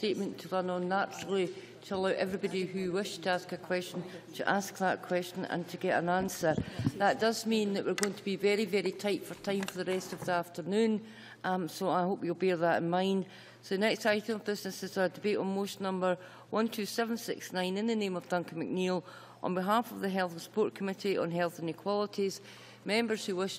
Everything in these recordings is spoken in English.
statement to run on naturally to allow everybody who wished to ask a question to ask that question and to get an answer. That does mean that we're going to be very, very tight for time for the rest of the afternoon, um, so I hope you'll bear that in mind. So the next item of business is a debate on motion number 12769 in the name of Duncan McNeil on behalf of the Health and Sport Committee on Health Inequalities. Members who wish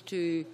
to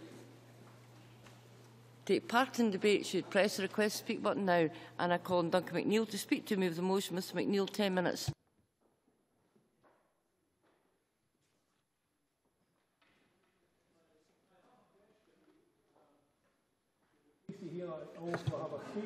take part in debate should press request speak button now. And I call on Duncan McNeill to speak to move the motion. Mr McNeill, 10 minutes.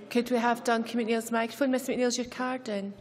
Could we have Duncan McNeill's microphone? Mr McNeill's your card in.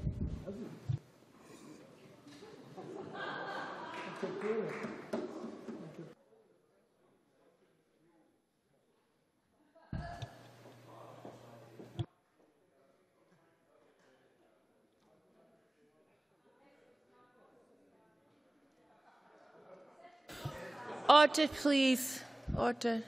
Order, please. Order.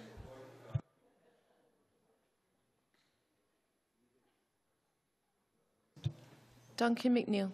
Duncan McNeil.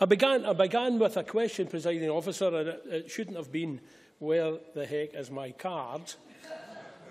I began, I began with a question, presiding officer, and it, it shouldn't have been where the heck is my card.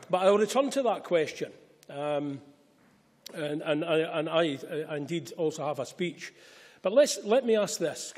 But I'll return to that question. Um, and, and, and I, I uh, indeed also have a speech. But let's, let me ask this.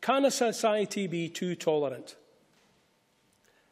Can a society be too tolerant?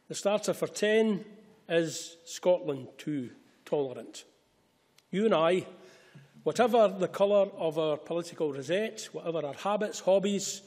The starter for 10 is Scotland too tolerant. You and I, whatever the colour of our political rosette, whatever our habits, hobbies,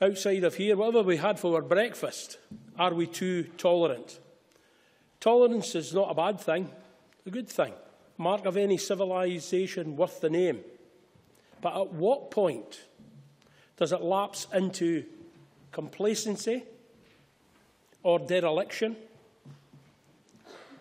outside of here, whatever we had for our breakfast, are we too tolerant? Tolerance is not a bad thing, a good thing mark of any civilization worth the name. But at what point does it lapse into complacency or dereliction,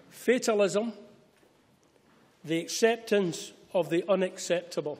fatalism, the acceptance of the unacceptable?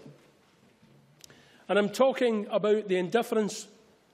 And I'm talking about the indifference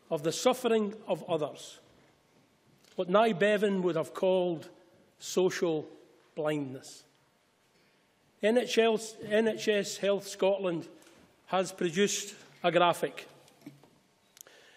of the suffering of others, what Nye Bevan would have called social blindness. NHS, NHS Health Scotland has produced a graphic.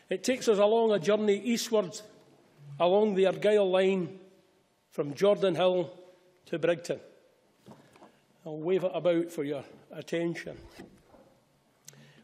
It takes us along a journey eastwards along the Argyll line from Jordanhill to Brigton. I'll wave it about for your attention.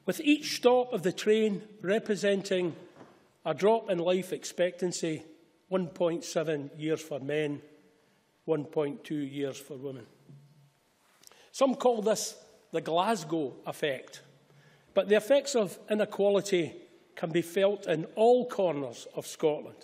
With each stop of the train representing a drop in life expectancy, 1.7 years for men, 1.2 years for women. Some call this the Glasgow effect. But the effects of inequality can be felt in all corners of Scotland,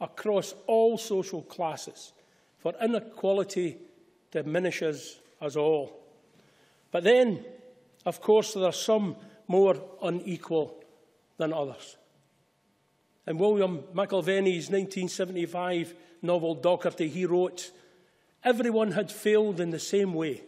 across all social classes, for inequality diminishes us all. But then, of course, there are some more unequal than others. In William McIlvanney's 1975 novel Docherty, he wrote, Everyone had failed in the same way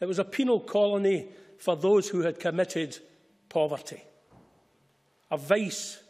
it was a penal colony for those who had committed poverty, a vice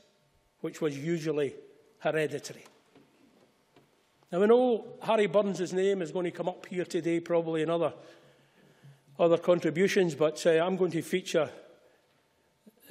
which was usually hereditary. Now, we know Harry Burns' name is going to come up here today, probably in other, other contributions, but uh, I'm going to feature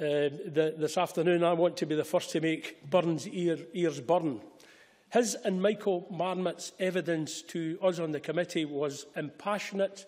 uh, the, this afternoon. I want to be the first to make Burns' ear, ears burn. His and Michael Marmot's evidence to us on the committee was impassionate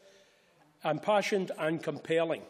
impassioned and compelling,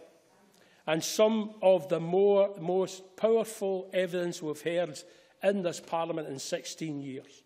and some of the more, most powerful evidence we've heard in this Parliament in 16 years.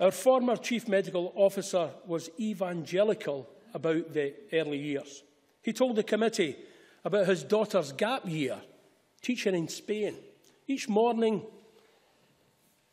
Our former Chief Medical Officer was evangelical about the early years. He told the committee about his daughter's gap year, teaching in Spain. Each morning,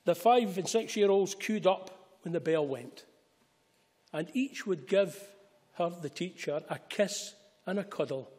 the five and six-year-olds queued up when the bell went, and each would give her, the teacher, a kiss and a cuddle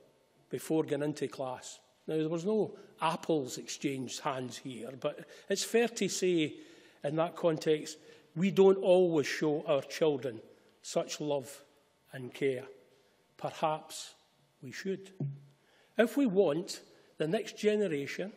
before going into class. Now, there was no apples exchanged hands here, but it's fair to say, in that context, we don't always show our children such love and care. Perhaps we should. If we want the next generation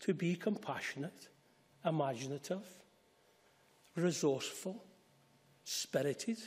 to be compassionate imaginative, resourceful, spirited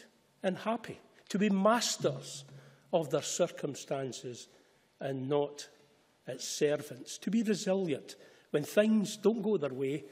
and happy, to be masters of their circumstances and not its servants, to be resilient when things don't go their way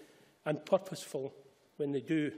and purposeful when they do.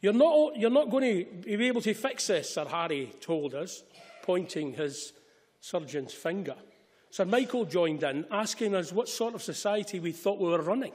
You're not, you're not going to be able to fix this, Sir Harry told us, pointing his surgeon's finger. Sir Michael joined in, asking us what sort of society we thought we were running.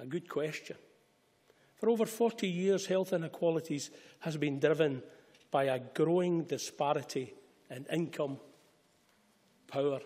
A good question. For over 40 years, health inequalities has been driven by a growing disparity in income, power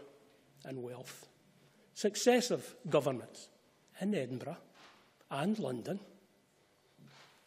and wealth. Successive governments in Edinburgh and London,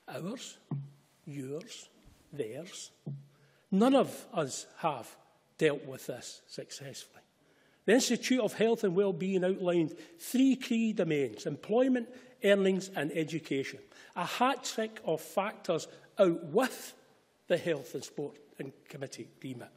ours, yours, theirs, none of us have dealt with this successfully. The Institute of Health and Wellbeing outlined three key domains employment, earnings and education. A hat trick of factors outwith the Health and Sport and Committee remit.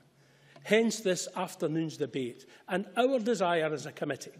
Hence this afternoon's debate and our desire as a committee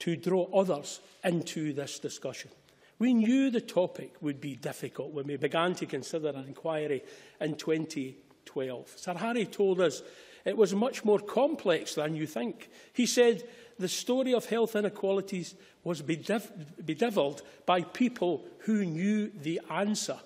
to draw others into this discussion. We knew the topic would be difficult when we began to consider an inquiry in 2012. Sir Harry told us it was much more complex than you think. He said the story of health inequalities was bedeviled by people who knew the answer.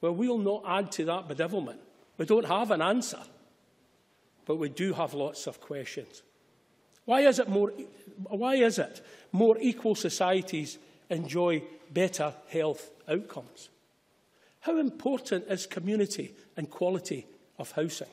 Well, we'll not add to that bedevilment. We don't have an answer, but we do have lots of questions. Why is it more, why is it more equal societies enjoy better health outcomes? How important is community and quality of housing?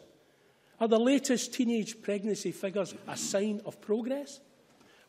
Are the latest teenage pregnancy figures a sign of progress?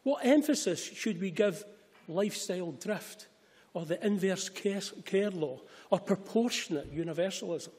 What emphasis should we give lifestyle drift or the inverse care, law or proportionate universalism?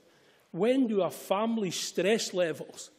When do our family stress levels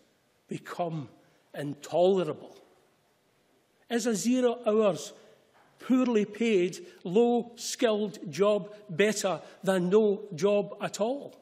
become intolerable? Is a zero hours poorly paid, low skilled job better than no job at all?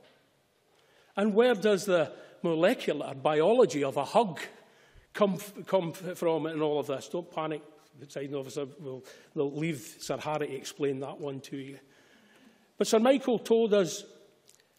And where does the molecular biology of a hug come, come from in all of this. Don't panic, the presiding officer. We'll, we'll leave Sir Harry to explain that one to you. But Sir Michael told us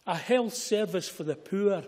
a health service for the poor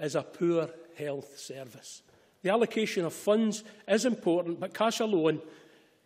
is a poor health service. The allocation of funds is important, but cash alone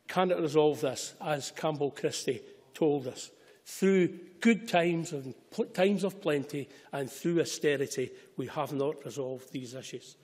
cannot resolve this, as Campbell Christie told us. Through good times and times of plenty and through austerity, we have not resolved these issues.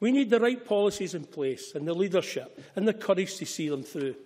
We need the right policies in place and the leadership and the courage to see them through.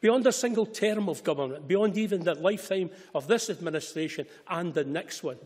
Beyond a single term of government, beyond even the lifetime of this administration and the next one.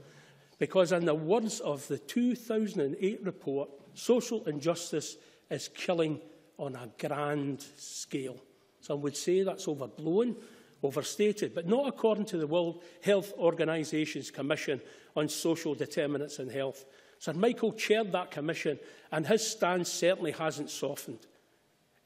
Because in the words of the 2008 report, social injustice is killing on a grand scale. Some would say that's overblown, overstated, but not according to the World Health Organization's Commission on Social Determinants in Health. Sir Michael chaired that commission, and his stance certainly hasn't softened.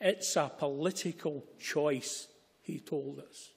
It's a political choice, he told us,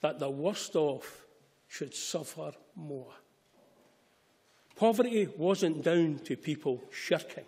that the worst off should suffer more. Poverty wasn't down to people shirking.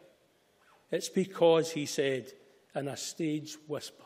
It's because, he said in a stage whisper,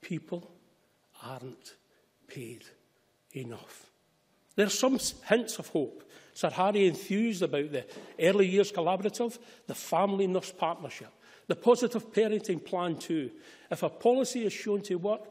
people aren't paid enough. There are some hints of hope. Sir Harry enthused about the Early Years Collaborative, the Family Nurse Partnership, the Positive Parenting Plan too. If a policy is shown to work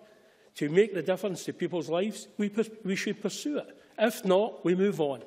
to make the difference to people's lives, we, we should pursue it. If not, we move on.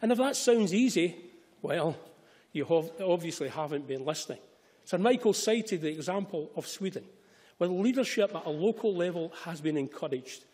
And if that sounds easy, well, you obviously haven't been listening. Sir Michael cited the example of Sweden where leadership at a local level has been encouraged.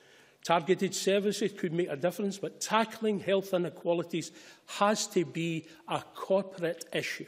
Targeted services could make a difference, but tackling health inequalities has to be a corporate issue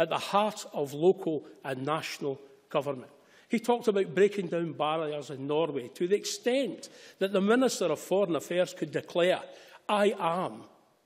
at the heart of local and national government. He talked about breaking down barriers in Norway to the extent that the Minister of Foreign Affairs could declare, I am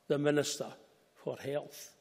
the Minister for Health.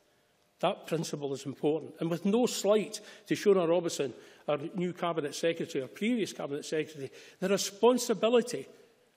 That principle is important. And with no slight to Shona Robison, our new Cabinet Secretary, our previous Cabinet Secretary, the responsibility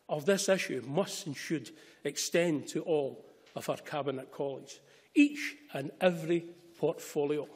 of this issue must and should extend to all of our Cabinet colleagues, each and every portfolio.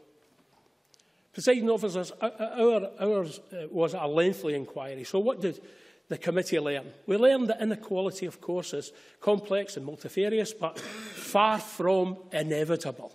Presiding officers, our, ours uh, was a lengthy inquiry. So what did the committee learn? We learned that inequality, of course, is complex and multifarious, but far from inevitable.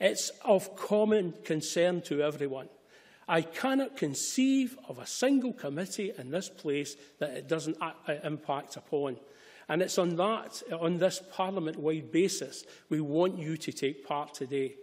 It's of common concern to everyone. I cannot conceive of a single committee in this place that it doesn't uh, impact upon. And it's on that, on this Parliament-wide basis, we want you to take part today.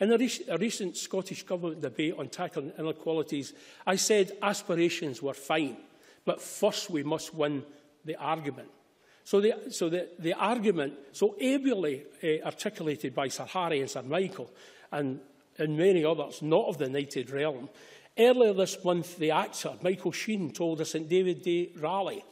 In a, rec a recent Scottish Government debate on tackling inequalities, I said aspirations were fine, but first we must win the argument. So the, so the, the argument, so ably uh, articulated by Sir Harry and Sir Michael, and, and many others, not of the United Realm, earlier this month the actor, Michael Sheen, told us in David Day rally,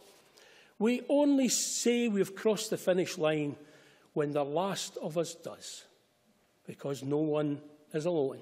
we only say we've crossed the finish line when the last of us does because no one is alone.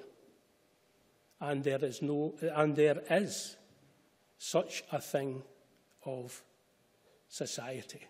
And there is, no, and there is such a thing of society.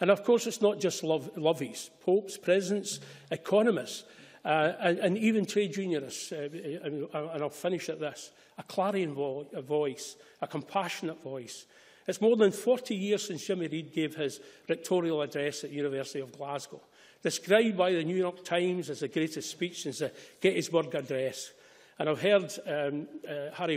And of course, it's not just love, lovies, popes, presidents, economists, Uh, and, and even trade unionists, uh, and, and I'll finish at this, a clarion vo a voice, a compassionate voice. It's more than 40 years since Jimmy Reid gave his rectorial address at the University of Glasgow, described by the New York Times as the greatest speech since the Gettysburg Address. And I've heard um, uh, Harry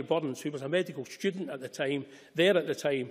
Burns, who was a medical student at the time, there at the time,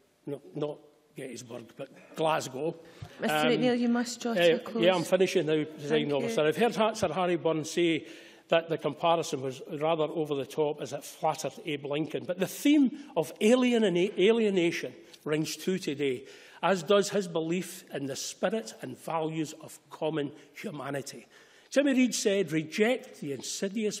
not, not Gettysburg, but Glasgow, Mr um, McNeil, you must draw uh, close. Yeah, I'm finishing now, President Officer. I've heard Sir Harry Burns say that the comparison was rather over the top as it flattered Abe Lincoln. But the theme of alien alienation rings true today as does his belief in the spirit and values of common humanity. Jimmy Reid said, reject the insidious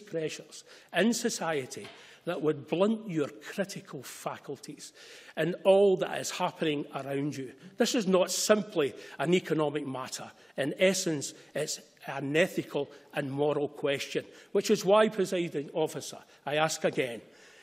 pressures in society that would blunt your critical faculties in all that is happening around you. This is not simply an economic matter. In essence, it's an ethical and moral question, which is why, presiding officer, I ask again,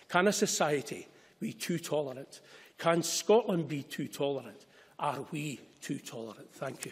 can a society be too tolerant? Can Scotland be too tolerant? Are we too tolerant? Thank you.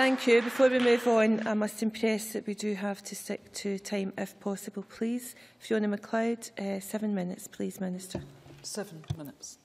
Thank you. Before we move on, I must impress that we do have to stick to time if possible, please. Fiona MacLeod, uh, seven minutes, please, Minister. Seven minutes.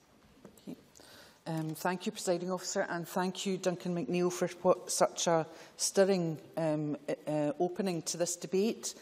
Um, thank you, Presiding Officer, and thank you, Duncan McNeill, for what, such a stirring um, uh, uh, opening to this debate.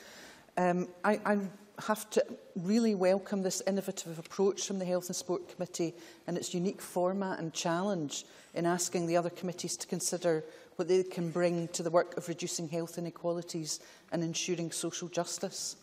Um, I, I have to really welcome this innovative approach from the Health and Sport Committee and its unique format and challenge in asking the other committees to consider what they can bring to the work of reducing health inequalities and ensuring social justice.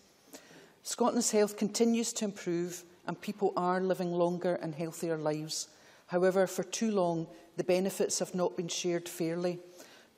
Scotland's health continues to improve and people are living longer and healthier lives. However, for too long, the benefits have not been shared fairly.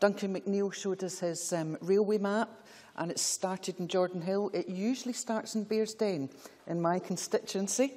Duncan McNeil showed us his um, railway map and it started in Jordanhill. It usually starts in Bearsden, in my constituency,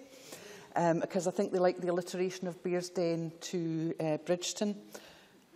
um, because I think they like the alliteration of Bearsden to uh, Bridgeton.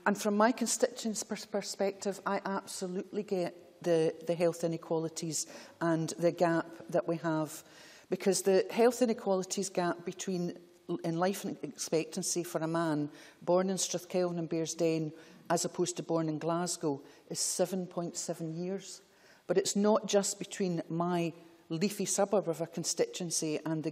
And from my constituents' perspective, I absolutely get the, the health inequalities and the gap that we have. Because the health inequalities gap between in life expectancy for a man born in Strathkelvin and Bearsden as opposed to born in Glasgow is 7.7 years. But it's not just between my leafy suburb of a constituency and the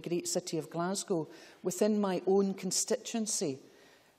great city of Glasgow. Within my own constituency,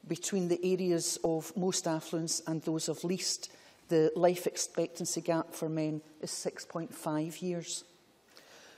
between the areas of most affluence and those of least, the life expectancy gap for men is 6.5 years.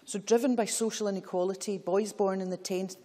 So driven by social inequality, boys born in the 10%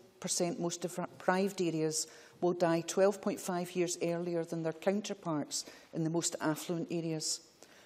most deprived areas will die 12.5 years earlier than their counterparts in the most affluent areas.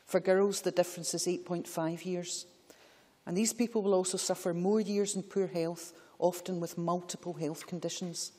For girls, the difference is 8.5 years. And these people will also suffer more years in poor health, often with multiple health conditions.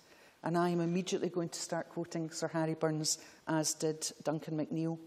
and I am immediately going to start quoting Sir Harry Burns, as did Duncan McNeill.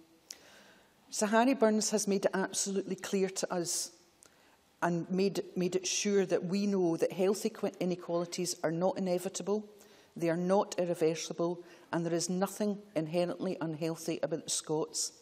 Sir Harry Burns has made it absolutely clear to us and made, made it sure that we know that health inequalities are not inevitable, they are not irreversible, and there is nothing inherently unhealthy about the Scots.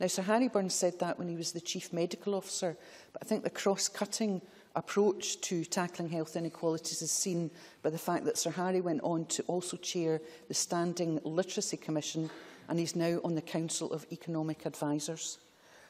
Now, Sir Harry Burns said that when he was the Chief Medical Officer, but I think the cross-cutting approach to tackling health inequalities is seen by the fact that Sir Harry went on to also chair the Standing Literacy Commission and he's now on the Council of Economic Advisers.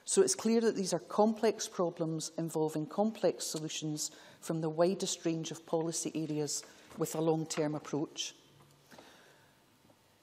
So it's clear that these are complex problems involving complex solutions from the widest range of policy areas with a long-term approach.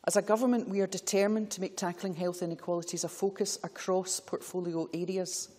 As a government, we are determined to make tackling health inequalities a focus across portfolio areas.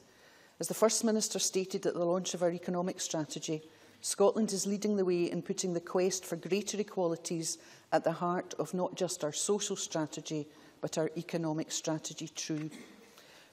As the First Minister stated at the launch of our economic strategy, Scotland is leading the way in putting the quest for greater equalities at the heart of not just our social strategy, but our economic strategy too.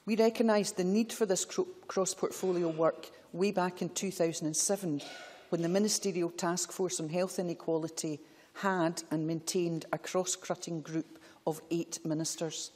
We recognised the need for this cross-portfolio work way back in 2007, when the Ministerial Task Force on Health Inequality had and maintained a cross-cutting group of eight ministers.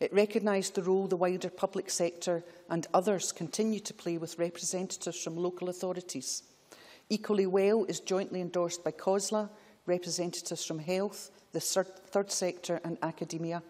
It recognised the role the wider public sector and others continue to play with representatives from local authorities. Equally well is jointly endorsed by COSLA, representatives from health, the third sector and academia.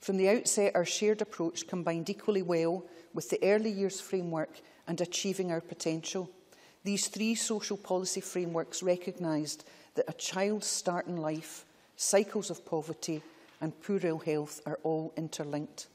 From the outset, our shared approach combined equally well with the early years framework and achieving our potential. These three social policy frameworks recognised that a child's start in life, cycles of poverty and poor ill health are all interlinked.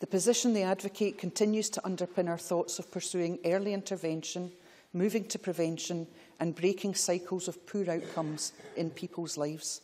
The position they advocate continues to underpin our thoughts of pursuing early intervention, moving to prevention and breaking cycles of poor outcomes in people's lives.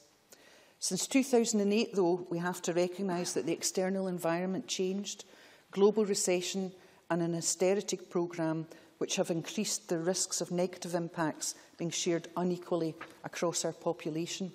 Since 2008, though, we have to recognise that the external environment changed, global recession and an austerity programme which have increased the risks of negative impacts being shared unequally across our population.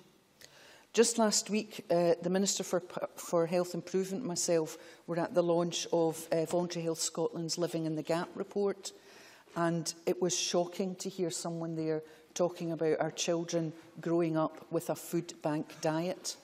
Just last week, uh, the Minister for, for Health Improvement and myself were at the launch of uh, Voluntary Health Scotland's Living in the Gap report. And it was shocking to hear someone there talking about our children growing up with a food bank diet.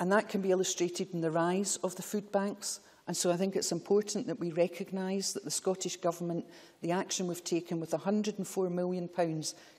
And that can be illustrated in the rise of the food banks. And so I think it's important that we recognise that the Scottish Government, the action we've taken with £104 million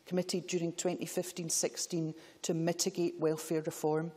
committed during 2015-16 to mitigate welfare reform.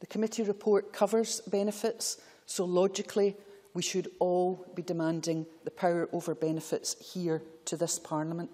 The committee report covers benefits, so logically we should all be demanding the power over benefits here to this Parliament.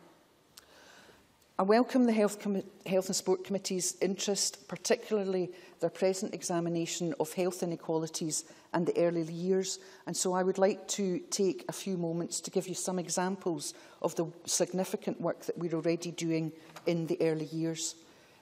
I welcome the Health, Com Health and Sport Committee's interest, particularly their present examination of health inequalities and the early years. And so I would like to take a few moments to give you some examples of the significant work that we're already doing in the early years.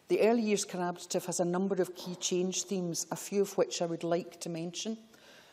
The Early Years Collaborative has a number of key change themes, a few of which I would like to mention.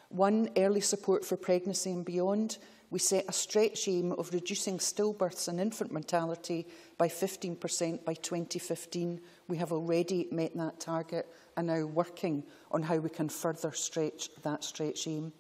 One, early support for pregnancy and beyond. we set a stretch aim of reducing stillbirths and infant mortality by 15% by 2015. We have already met that target and are now working on how we can further stretch that stretch aim.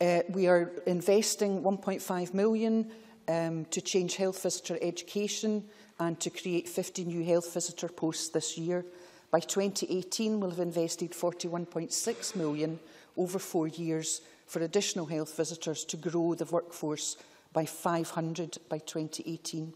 Uh, we are investing 1.5 million um, to change health visitor education and to create 50 new health visitor posts this year. By 2018, we'll have invested 41.6 million over four years for additional health visitors to grow the workforce by 500 by 2018.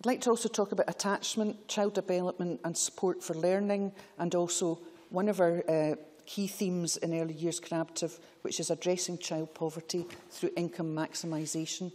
I'd like to also talk about attachment, child development and support for learning and also one of our uh, key themes in early years collaborative, which is addressing child poverty through income maximisation.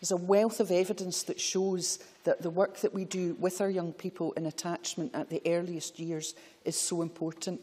There's a wealth of evidence that shows that the work that we do with our young people in attachment at the earliest years is so important.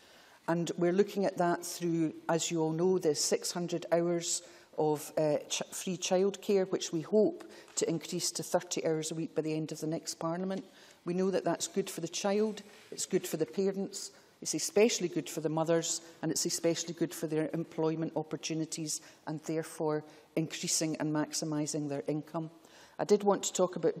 And we're looking at that through, as you all know, the 600 hours of uh, ch free childcare, which we hope to increase to 30 hours a week by the end of the next Parliament. We know that that's good for the child, it's good for the parents, it's especially good for the mothers, and it's especially good for their employment opportunities and therefore increasing and maximising their income. I did want to talk about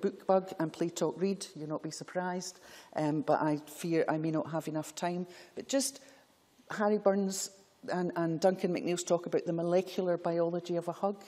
BookBug and Play Talk Read, you'll not be surprised, um, but I fear I may not have enough time. But just Harry Burns and, and Duncan McNeil's talk about the molecular biology of a hug.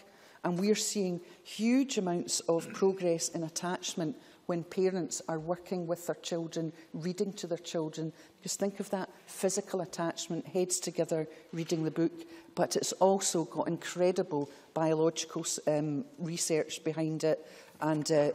And we're seeing huge amounts of progress in attachment when parents are working with their children, reading to their children. Because think of that physical attachment, heads together, reading the book. But it's also got incredible biological um, research behind it and uh,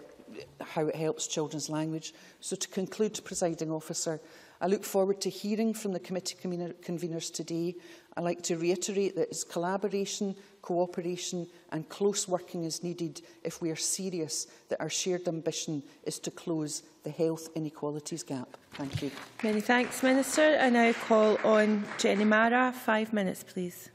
how it helps children's language. So to conclude, presiding officer, I look forward to hearing from the committee conveners today. I'd like to reiterate that it's collaboration, cooperation and close working is needed if we are serious that our shared ambition is to close the health inequalities gap. Thank you. Many thanks, Minister. I now call on Jenny Marra. Five minutes, please.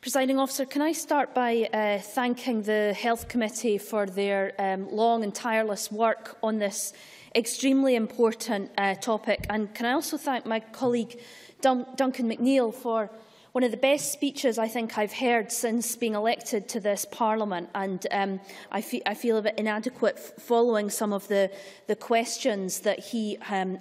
Presiding officer, can I start by uh, thanking the Health Committee for their um, long and tireless work on this extremely important uh, topic. And can I also thank my colleague Dun Duncan McNeil for one of the best speeches I think I've heard since being elected to this Parliament. And um, I, fe I feel a bit inadequate following some of the, the questions that he um,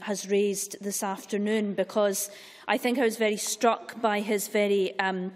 has raised this afternoon because I think I was very struck by his very um,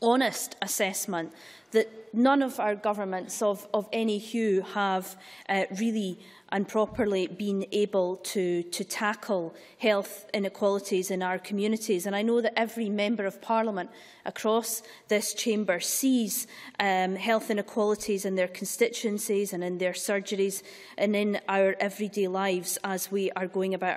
honest assessment that none of our governments of, of any hue have uh, really and properly been able to, to tackle health inequalities in our communities. And I know that every Member of Parliament across this chamber sees um, health inequalities in their constituencies and in their surgeries and in our everyday lives as we are going about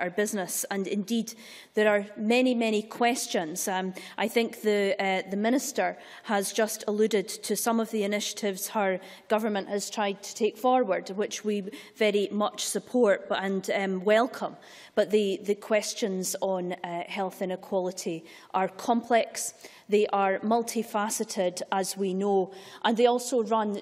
our business. And indeed, there are many, many questions. Um, I think the, uh, the Minister has just alluded to some of the initiatives her government has tried to take forward, which we very much support and um, welcome. But the, the questions on uh, health inequality are complex. They are multifaceted, as we know, and they also run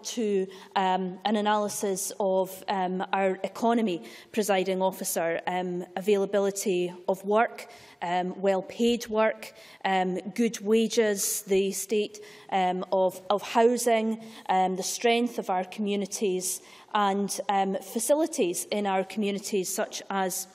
to um, an analysis of um, our economy, presiding officer, um, availability of work, um, well-paid work, um, good wages, the state um, of, of housing, um, the strength of our communities and um, facilities in our communities, such as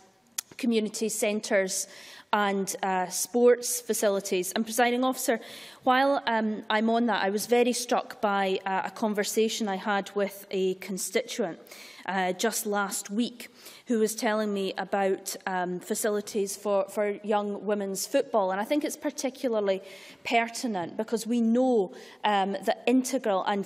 community centres and uh, sports facilities. And, presiding officer, while um, I'm on that, I was very struck by uh, a conversation I had with a constituent uh, just last week, who was telling me about um, facilities for, for young women's football. And I think it's particularly pertinent because we know um, that integral and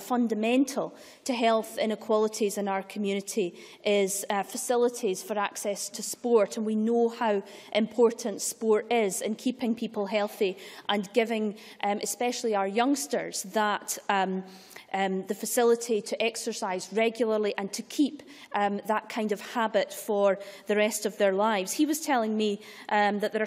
fundamental to health inequalities in our community is uh, facilities for access to sport. And we know how important sport is in keeping people healthy and giving, um, especially our youngsters, that um, um, the facility to exercise regularly and to keep um, that kind of habit for the rest of their lives. He was telling me um, that there are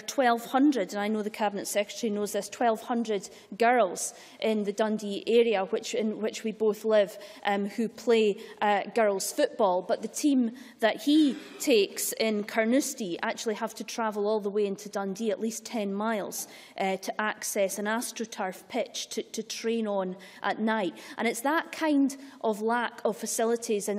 1,200, and I know the Cabinet Secretary knows this, 1,200 girls in the Dundee area which, in which we both live um, who play uh, girls football. But the team that he takes in Carnoustie actually have to travel all the way into Dundee, at least 10 miles, uh, to access an astroturf pitch to, to train on at night. And it's that kind of lack of facilities in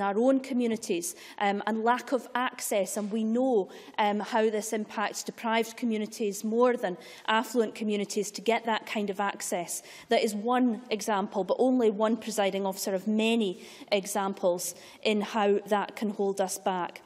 our own communities um, and lack of access, and we know um, how this impacts deprived communities more than affluent communities to get that kind of access. That is one example, but only one presiding officer of many examples in how that can hold us back.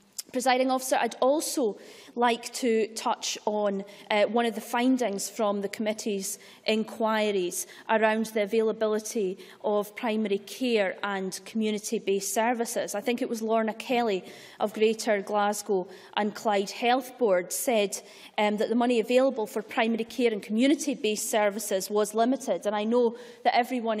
Presiding officer, I'd also like to touch on uh, one of the findings from the committee's inquiries around the availability of primary care and community-based services. I think it was Lorna Kelly of Greater Glasgow and Clyde Health Board said um, that the money available for primary care and community-based services was limited. And I know that everyone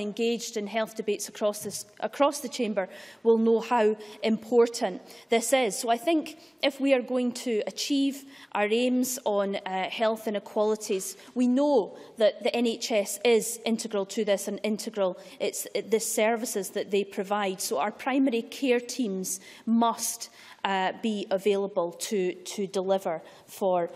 engaged in health debates across, this, across the chamber will know how important this is. So I think if we are going to achieve achieve our aims on uh, health inequalities, we know that the NHS is integral to this and integral it's the services that they provide. So our primary care teams must uh, be available to, to deliver for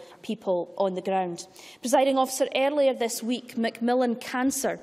people on the ground. Presiding officer, earlier this week, Macmillan Cancer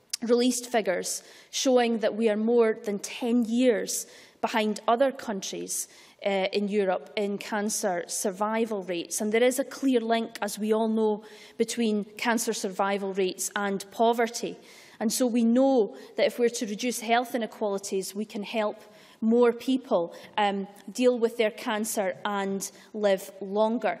released figures showing that we are more than 10 years behind other countries uh, in Europe in cancer survival rates. And there is a clear link, as we all know, between cancer survival rates and poverty. And so we know that if we're to reduce health inequalities, we can help more people um, deal with their cancer and live longer.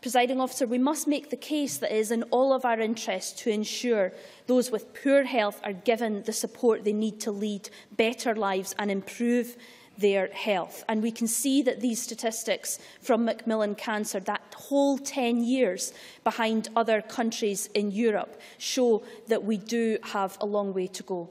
Presiding officer, we must make the case that it is in all of our interests to ensure those with poor health are given the support they need to lead better lives and improve their health. And we can see that these statistics from Macmillan Cancer, that whole 10 years behind other countries in Europe, show that we do have a long way to go.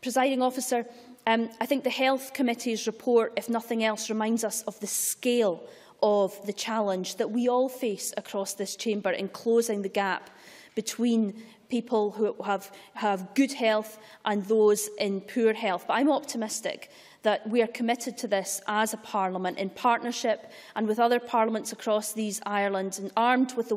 Presiding officer, um, I think the Health Committee's report, if nothing else, reminds us of the scale of the challenge that we all face across this chamber in closing the gap between people who have, have good health and those in poor health. But I'm optimistic that we are committed to this as a parliament in partnership and with other parliaments across these islands and armed with the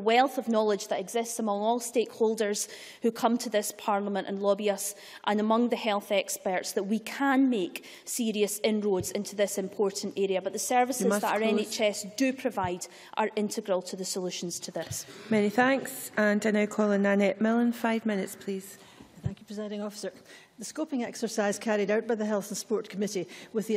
wealth of knowledge that exists among all stakeholders who come to this parliament and lobby us and among the health experts that we can make serious inroads into this important area. But the services that our close. NHS do provide are integral to the solutions to this. Many thanks. And I now call on Nanette Milne. Five minutes, please. Thank you, Presiding Officer. The scoping exercise carried out by the Health and Sport Committee with the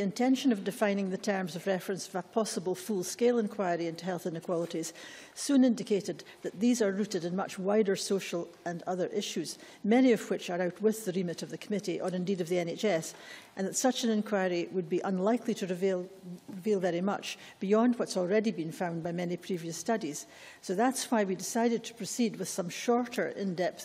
intention of defining the terms of reference for a possible full-scale inquiry into health inequalities soon indicated that these are rooted in much wider social and other issues, many of which are out with the remit of the committee or indeed of the NHS, and that such an inquiry would be unlikely to reveal, reveal very much beyond what's already been found by many previous studies. So that's why we decided to proceed with some shorter in-depth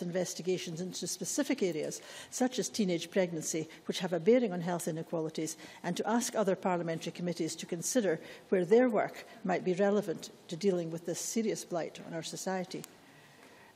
investigations into specific areas, such as teenage pregnancy, which have a bearing on health inequalities, and to ask other parliamentary committees to consider where their work might be relevant to dealing with this serious blight on our society.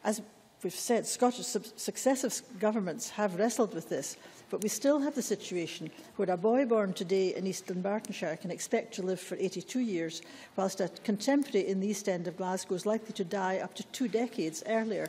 As we've said, Scottish successive governments have wrestled with this, but we still have the situation where a boy born today in East Dunbartonshire can expect to live for 82 years, whilst a contemporary in the East End of Glasgow is likely to die up to two decades earlier.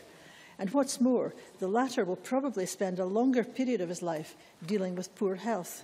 And what's more, the latter will probably spend a longer period of his life dealing with poor health.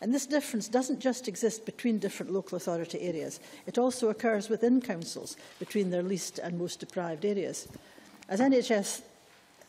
And this difference doesn't just exist between different local authority areas, it also occurs within councils, between their least and most deprived areas. As NHS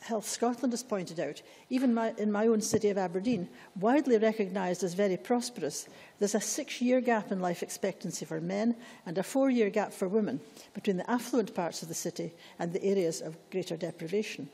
Health Scotland has pointed out, even my, in my own city of Aberdeen, widely recognised as very prosperous, there's a six-year gap in life expectancy for men and a four-year gap for women between the affluent parts of the city and the areas of greater deprivation.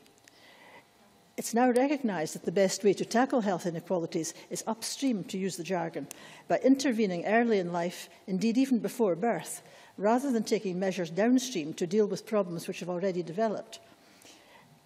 It's now recognised that the best way to tackle health inequalities is upstream, to use the jargon, by intervening early in life, indeed even before birth, rather than taking measures downstream to deal with problems which have already developed.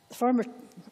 The former,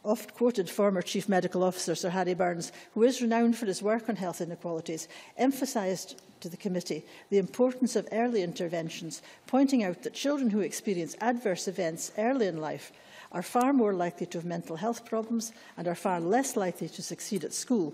oft-quoted former Chief Medical Officer Sir Harry Burns, who is renowned for his work on health inequalities, emphasised to the committee the importance of early interventions, pointing out that children who experience adverse events early in life are far more likely to have mental health problems and are far less likely to succeed at school,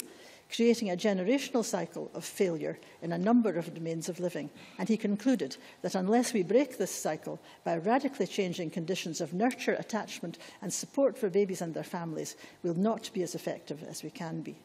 creating a generational cycle of failure in a number of domains of living. And he concluded that unless we break this cycle by radically changing conditions of nurture, attachment and support for babies and their families, we'll not be as effective as we can be.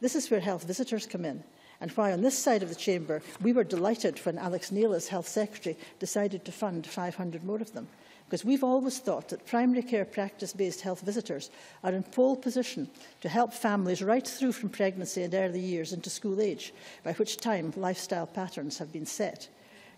This is where health visitors come in and why on this side of the chamber we were delighted when Alex Neil as Health Secretary decided to fund 500 more of them Because we've always thought that primary care practice-based health visitors are in pole position to help families right through from pregnancy and early years into school age, by which time lifestyle patterns have been set.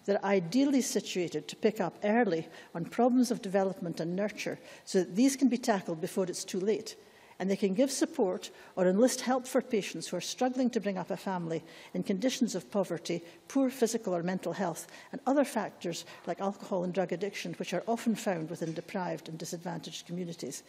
They're ideally situated to pick up early on problems of development and nurture so that these can be tackled before it's too late and they can give support or enlist help for patients who are struggling to bring up a family in conditions of poverty, poor physical or mental health, and other factors like alcohol and drug addiction, which are often found within deprived and disadvantaged communities.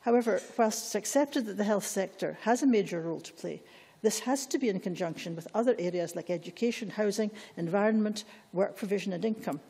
However, whilst it's accepted that the health sector has a major role to play, this has to be in conjunction with other areas like education, housing, environment, work provision and income,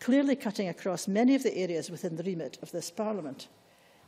clearly cutting across many of the areas within the remit of this Parliament.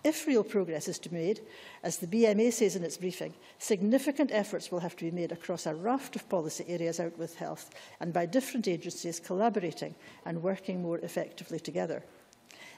If real progress is to be made, as the BMA says in its briefing, significant efforts will have to be made across a raft of policy areas out with health and by different agencies collaborating and working more effectively together.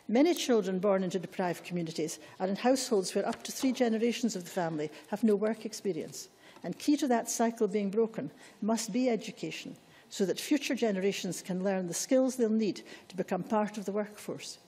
Many children born into deprived communities are in households where up to three generations of the family have no work experience. And key to that cycle being broken must be education, so that future generations can learn the skills they'll need to become part of the workforce.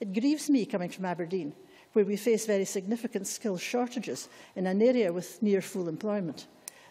It grieves me, coming from Aberdeen, where we face very significant skill shortages in an area with near full employment.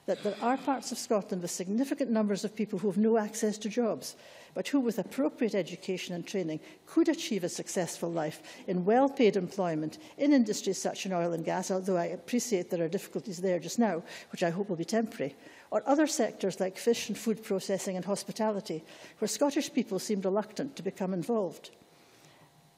That there are parts of Scotland with significant numbers of people who have no access to jobs, but who, with appropriate education and training, could achieve a successful life in well-paid employment in industries such as oil and gas, although I appreciate there are difficulties there just now, which I hope will be temporary, or other sectors like fish and food processing and hospitality, where Scottish people seem reluctant to become involved.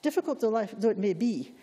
Difficult though, life, though it may be,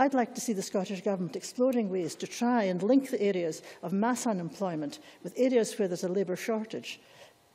I'd like to see the Scottish Government exploring ways to try and link the areas of mass unemployment with areas where there's a labour shortage.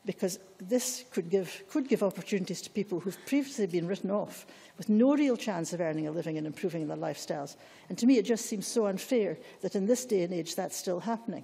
because this could give, could give opportunities to people who've previously been written off with no real chance of earning a living and improving their lifestyles. And to me, it just seems so unfair that in this day and age that's still happening.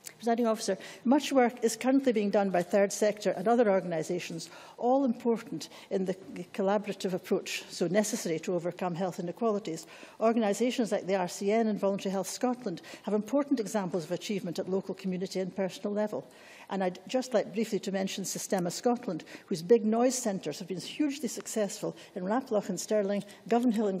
Presiding officer, much work is currently being done by third sector and other organisations, all important in the collaborative approach so necessary to overcome health inequalities. Organisations like the RCN and Voluntary Health Scotland have important examples of achievement at local, community and personal level. And I'd just like briefly to mention Systema Scotland, whose big noise centres have been hugely successful in Raploch and Stirling, Govanhill and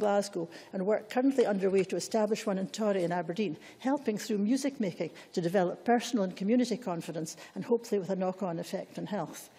Glasgow, and work currently underway to establish one in Torry in Aberdeen, helping through music making to develop personal and community confidence and hopefully with a knock-on effect on health.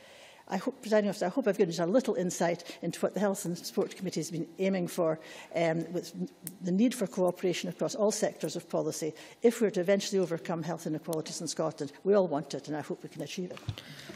I hope, Presiding Officer, I hope I've given you a little insight into what the Health and Sport Committee has been aiming for, um, with the need for cooperation across all sectors of policy. If we're to eventually overcome health inequalities in Scotland, we all want it, and I hope we can achieve it.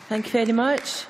Thank you very much.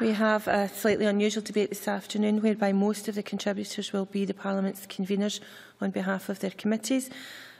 We have a slightly unusual debate this afternoon whereby most of the contributors will be the Parliament's conveners on behalf of their committees.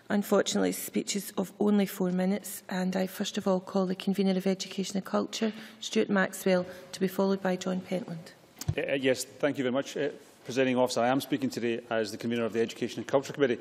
Unfortunately, speeches of only four minutes, and I first of all call the Convener of Education and Culture, Stewart Maxwell, to be followed by John Pentland. Uh, yes, thank you very much. Uh, Presiding officer, I am speaking today as the Convener of the Education and Culture Committee.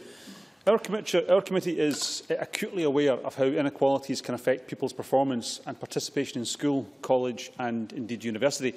Our, committee, our committee is acutely aware of how inequalities can affect people's performance and participation in school, college and indeed university.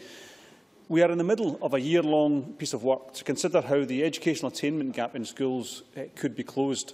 We are in the middle of a year-long piece of work to consider how the educational attainment gap in schools uh, could be closed.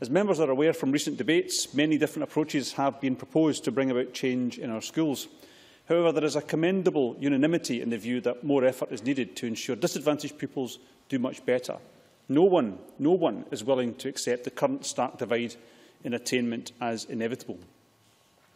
As members are aware from recent debates, many different approaches have been proposed to bring about change in our schools. However, there is a commendable unanimity in the view that more effort is needed to ensure disadvantaged pupils do much better. No one, no one is willing to accept the current stark divide in attainment as inevitable.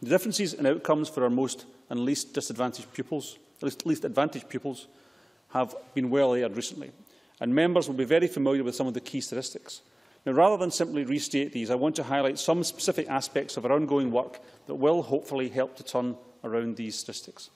The differences in outcomes for our most and least disadvantaged pupils, least, least advantaged pupils, have been well aired recently, and members will be very familiar with some of the key statistics. Now, rather than simply restate these, I want to highlight some specific aspects of our ongoing work that will hopefully help to turn around these statistics.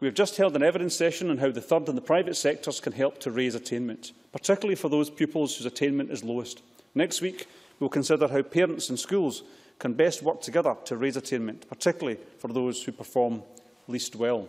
We have just held an evidence session on how the third and the private sectors can help to raise attainment, particularly for those pupils whose attainment is lowest. Next week, we will consider how parents and schools can best work together to raise attainment, particularly for those who perform least well.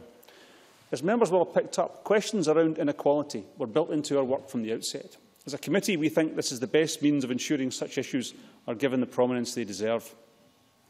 As members will have picked up, questions around inequality were built into our work from the outset. As a committee, we think this is the best means of ensuring such issues are given the prominence they deserve.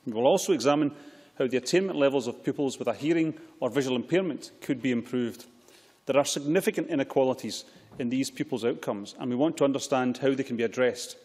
We will also examine how the attainment levels of pupils with a hearing or visual impairment could be improved. There are significant inequalities in these pupils' outcomes, and we want to understand how they can be addressed.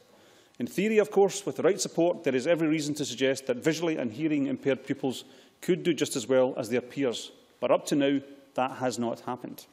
In theory, of course, with the right support, there is every reason to suggest that visually and hearing impaired pupils could do just as well as their peers, but up to now, that has not happened.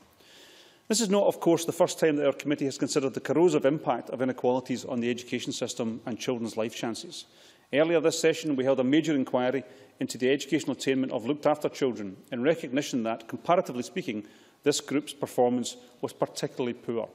This is not, of course, the first time that our committee has considered the corrosive impact of inequalities on the education system and children's life chances. Earlier this session, we held a major inquiry into the educational attainment of looked-after children in recognition that, comparatively speaking, this group's performance was particularly poor.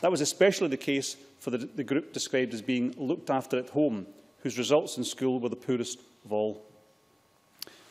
That was especially the case for the, the group described as being looked after at home, whose results in school were the poorest of all.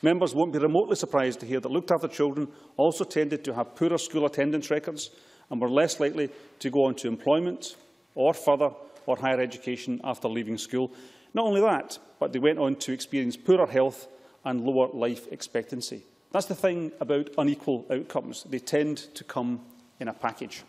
Members won't be remotely surprised to hear that looked-after children also tended to have poorer school attendance records and were less likely to go on to employment or further or higher education after leaving school. Not only that, but they went on to experience poorer health and lower life expectancy. That's the thing about unequal outcomes. They tend to come in a package.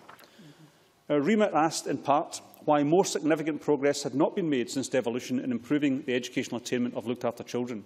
Our remit asked, in part, why more significant progress had not been made since devolution in improving the educational attainment of looked-after children.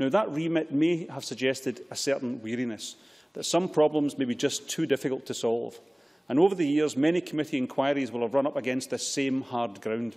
Now, that remit may have suggested a certain weariness, that some problems may be just too difficult to solve. And over the years, many committee inquiries will have run up against this same hard ground.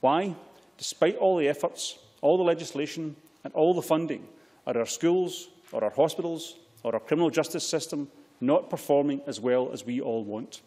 Why? Despite all the efforts, all the legislation and all the funding, are our schools, or our hospitals, or our criminal justice system not performing as well as we all want?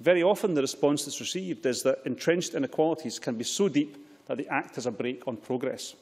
Very often the response that's received is that entrenched inequalities can be so deep that they act as a brake on progress.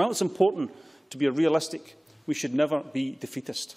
While it's important to be realistic, we should never be defeatist.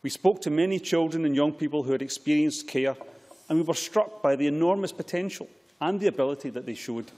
We spoke to many children and young people who had experienced care, and we were struck by the enormous potential and the ability that they showed.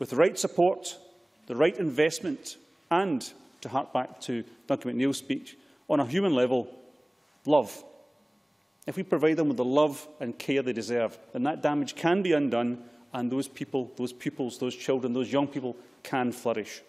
With the right support, the right investment, and, to hark back to Duncan McNeil's speech, on a human level, love. If we provide them with the love and care they deserve, then that damage can be undone and those people, those pupils, those children, those young people can flourish.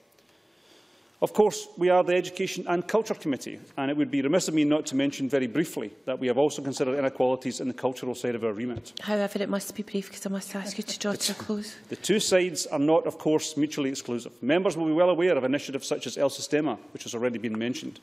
Of course, we are the Education and Culture Committee, and it would be remiss of me not to mention very briefly that we have also considered inequalities in the cultural side of our remit. However, it must be brief because I must ask you to draw to a close. The two sides are not, of course, mutually exclusive. Members will be well aware of initiatives such as El Sistema, which has already been mentioned.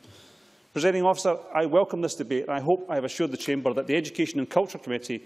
Presiding officer, I welcome this debate and I hope I have assured the Chamber that the Education and Culture Committee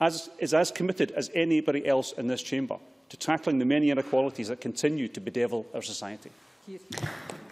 as, is as committed as anybody else in this Chamber to tackling the many inequalities that continue to bedevil our society.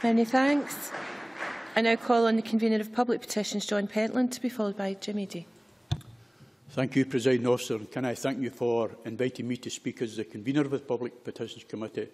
Many thanks. I now call on the convener of public petitions, John Pentland, to be followed by Jim Eadie. Thank you, President Officer. Can I thank you for inviting me to speak as the convener of the Public Petitions Committee.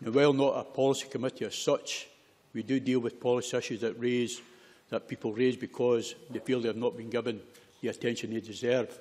Now, while not a policy committee as such, we do deal with policy issues that raise that people raise because they feel they have not been given the attention they deserve.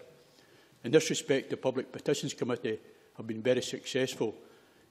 In this respect, the Public Petitions Committee have been very successful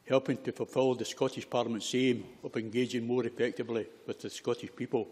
helping to fulfil the Scottish Parliament's aim of engaging more effectively with the Scottish people.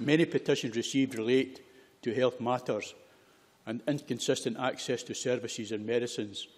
Many petitions received relate to health matters and inconsistent access to services and medicines.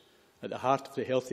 At the heart of the health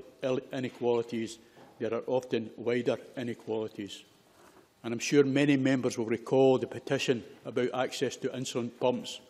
inequalities, there are often wider inequalities. And I'm sure many members will recall the petition about access to insulin pumps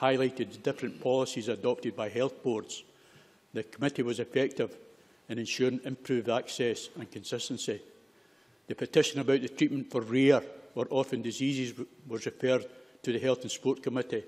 highlighted different policies adopted by health boards. The committee was effective in ensuring improved access and consistency. The petition about the treatment for rare or orphan diseases was referred to the Health and Sport Committee.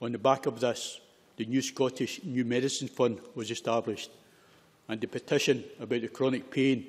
On the back of this, the new Scottish New Medicine Fund was established, and the petition about the chronic pain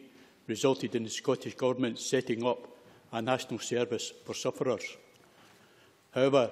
resulted in the Scottish Government setting up a national service for sufferers. However,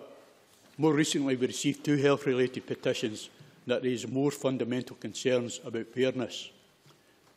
more recently we received two health-related petitions that raise more fundamental concerns about fairness.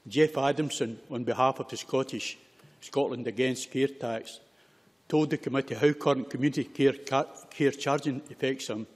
Jeff Adamson, on behalf of the Scottish Scotland Against Care Tax, told the committee how current community care, care charging affects him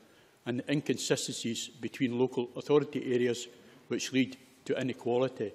and the inconsistencies between local authority areas which lead to inequality.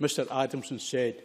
Mr Adamson said,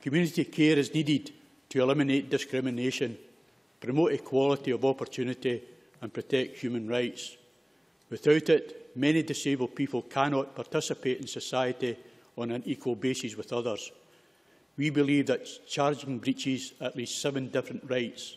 community care is needed to eliminate discrimination, promote equality of opportunity and protect human rights. Without it, many disabled people cannot participate in society on an equal basis with others. We believe that charging breaches at least seven different rights.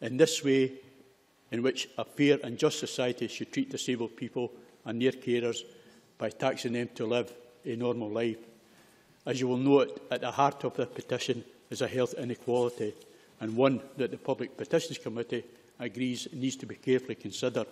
In this way, in which a fair and just society should treat disabled people and their carers by taxing them to live a normal life. As you will note, at the heart of the petition is a health inequality and one that the Public Petitions Committee agrees needs to be carefully considered.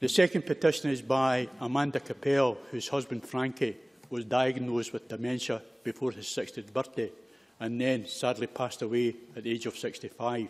The second petition is by Amanda Kopel, whose husband Frankie was diagnosed with dementia before his 60th birthday and then sadly passed away at the age of 65.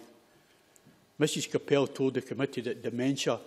Mrs Kopel told the committee that dementia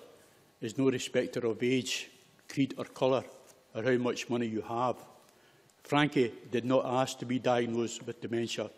is no respecter of age, creed or colour or how much money you have. Frankie did not ask to be diagnosed with dementia,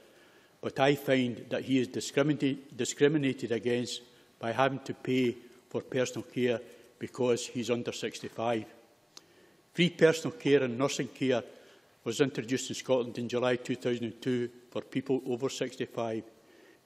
but I find that he is discriminated, against by having to pay for personal care because he's under 65. Free personal care and nursing care was introduced in Scotland in July 2002 for people over 65.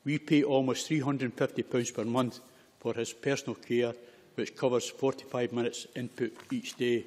We pay almost £350 per month for his personal care, which covers 45 minutes input each day.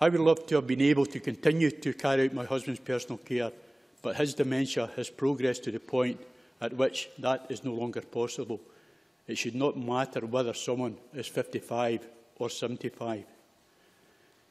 I would love to have been able to continue to carry out my husband's personal care, but his dementia has progressed to the point at which that is no longer possible. It should not matter whether someone is 55 or 75.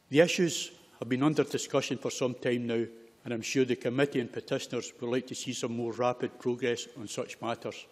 The issues have been under discussion for some time now, and I'm sure the committee and petitioners would like to see some more rapid progress on such matters.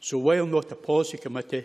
So while not a policy committee,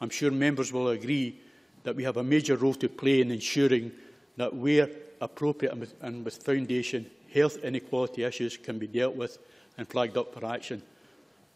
I'm sure members will agree that we have a major role to play in ensuring that where appropriate and with, and with foundation, health inequality issues can be dealt with and flagged up for action.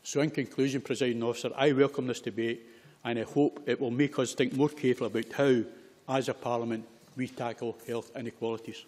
So in conclusion, Presiding Officer, I welcome this debate and I hope it will make us think more carefully about how, as a Parliament, we tackle health inequalities.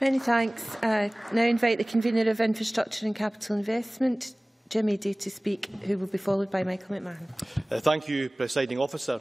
Many thanks. Uh, now invite the convener of Infrastructure and Capital Investment, Jimmy Eadie, to speak, who will be followed by Michael McMahon. Uh, thank you, Presiding Officer.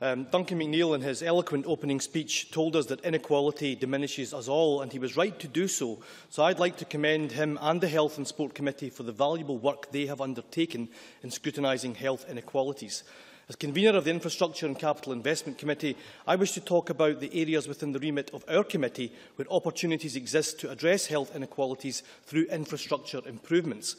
Um, Duncan McNeil, in his eloquent opening speech, told us that inequality diminishes us all, and he was right to do so. So I'd like to commend him and the Health and Sport Committee for the valuable work they have undertaken in scrutinising health inequalities. As convener of the Infrastructure and Capital Investment Committee, I wish to talk about the areas within the remit of our committee where opportunities exist to address health inequalities through infrastructure improvements.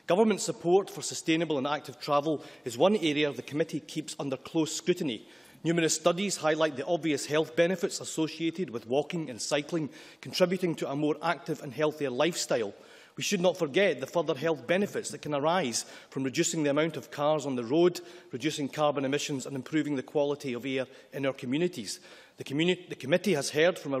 Government support for sustainable and active travel is one area the committee keeps under close scrutiny. Numerous studies highlight the obvious health benefits associated with walking and cycling, contributing to a more active and healthier lifestyle. We should not forget the further health benefits that can arise from reducing the amount of cars on the road, reducing carbon emissions and improving the quality of air in our communities. The, the, committee has heard from a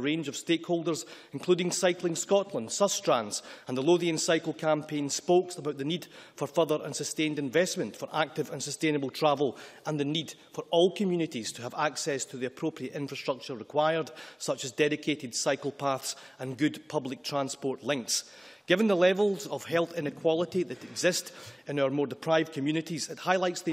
range of stakeholders, including Cycling Scotland, Sustrans and the Lothian Cycle Campaign spokes about the need for further and sustained investment for active and sustainable travel and the need for all communities to have access to the appropriate infrastructure required, such as dedicated cycle paths and good public transport links. Given the levels of health inequality that exist in our more deprived communities, it highlights the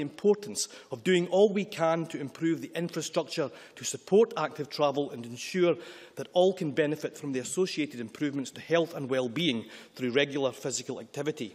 importance of doing all we can to improve the infrastructure to support active travel and ensure that all can benefit from the associated improvements to health and well-being through regular physical activity.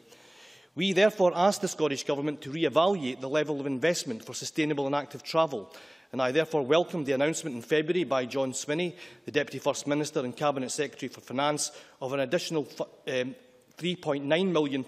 We therefore ask the Scottish Government to re-evaluate the level of investment for sustainable and active travel and I therefore welcome the announcement in February by John Swinney, the Deputy First Minister and Cabinet Secretary for Finance, of an additional um, £3.9 million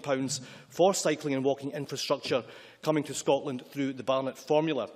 for cycling and walking infrastructure coming to Scotland through the Barnett Formula.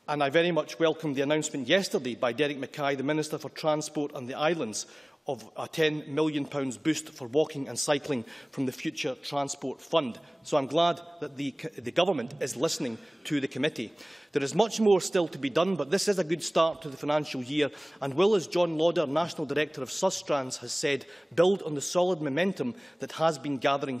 And I very much welcome the announcement yesterday by Derek Mackay, the Minister for Transport and the Islands, of a £10 million boost for walking and cycling from the Future Transport Fund. So I'm glad that the, the Government is listening to the committee. There is much more still to be done, but this is a good start to the financial year and will, as John Lauder, National Director of Sustrans, has said, build on the solid momentum that has been gathering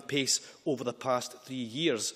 pace over the past three years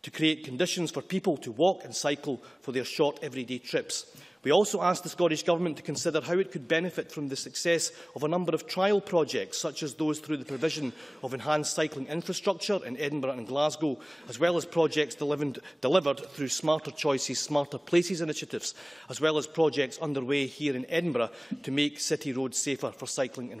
to create conditions for people to walk and cycle for their short everyday trips. We also asked the Scottish Government to consider how it could benefit from the success of a number of trial projects, such as those through the provision of enhanced cycling infrastructure in Edinburgh and Glasgow, as well as projects delivered, delivered through Smarter Choices, Smarter Places initiatives, as well as projects underway here in Edinburgh to make city roads safer for cycling and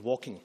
walking.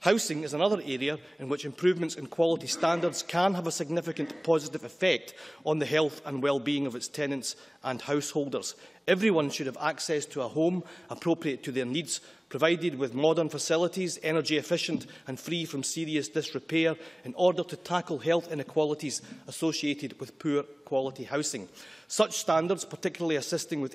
Housing is another area in which improvements in quality standards can have a significant positive effect on the health and well-being of its tenants and householders. Everyone should have access to a home appropriate to their needs, provided with modern facilities, energy efficient and free from serious disrepair in order to tackle health inequalities associated with poor quality housing. Such standards, particularly assisting with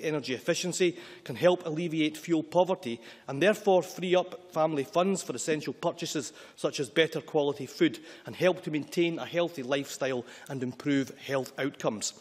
energy efficiency, can help alleviate fuel poverty and therefore free up family funds for essential purchases such as better quality food and help to maintain a healthy lifestyle and improve health outcomes.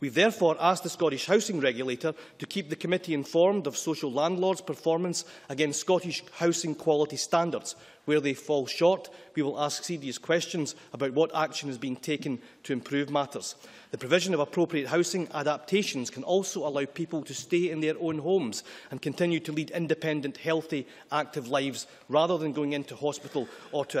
We therefore asked the Scottish Housing Regulator to keep the committee informed of social landlords' performance against Scottish housing quality standards. Where they fall short, we will ask serious questions about what action is being taken to improve matters. The provision of appropriate housing adaptations can also allow people to stay in their own homes and continue to lead independent, healthy, active lives rather than going into hospital or to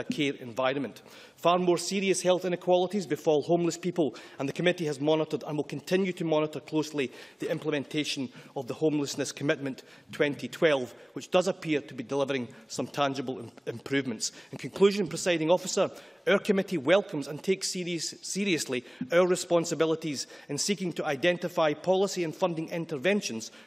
a care environment. Far more serious health inequalities befall homeless people and the committee has monitored and will continue to monitor closely the implementation of the Homelessness Commitment 2012, which does appear to be delivering some tangible im improvements. In conclusion, presiding officer, Our committee welcomes and takes serious, seriously our responsibilities in seeking to identify policy and funding interventions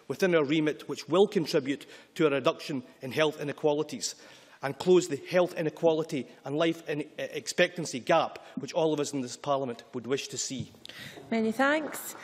within our remit which will contribute to a reduction in health inequalities and close the health inequality and life in uh, expectancy gap which all of us in this Parliament would wish to see. Many thanks.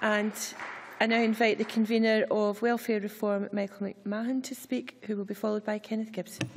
And I now invite the convener of Welfare Reform, Michael McMahon, to speak, who will be followed by Kenneth Gibson.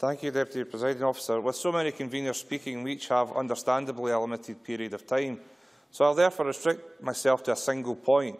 Thank you, Deputy Presiding Officer. With so many conveners speaking, we each have understandably a limited period of time, so I'll therefore restrict myself to a single point.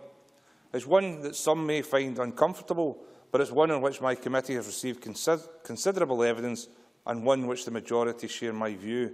It's one that some may find uncomfortable, but it's one on which my committee has received consider considerable evidence and one which the majority share my view.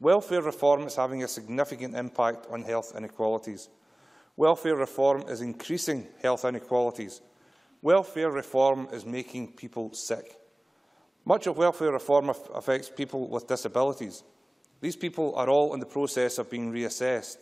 Welfare reform is having a significant impact on health inequalities. Welfare reform is increasing health inequalities. Welfare reform is making people sick. Much of welfare reform affects people with disabilities. These people are all in the process of being reassessed.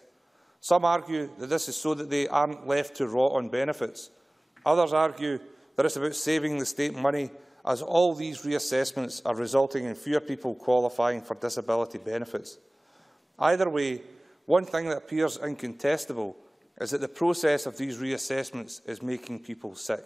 Some argue that this is so that they aren't left to rot on benefits. Others argue that it's about saving the state money, as all these reassessments are resulting in fewer people qualifying for disability benefits. Either way, one thing that appears incontestable is that the process of these reassessments is making people sick.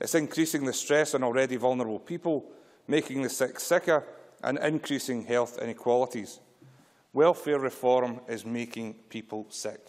It's increasing the stress on already vulnerable people, making the sick sicker and increasing health inequalities. Welfare reform is making people sick.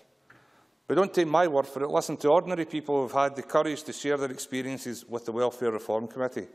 But don't take my word for it. Listen to ordinary people who have had the courage to share their experiences with the Welfare Reform Committee.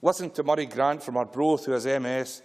Listen to Murray Grant from Arbroath, who has MS,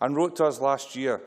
and wrote to us last year.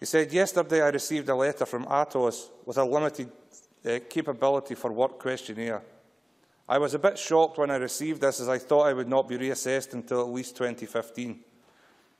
He said, Yesterday I received a letter from Atos with a limited uh, capability for work questionnaire. I was a bit shocked when I received this as I thought I would not be reassessed until at least 2015.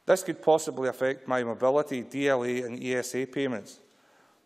This could possibly affect my mobility, DLA and ESA payments.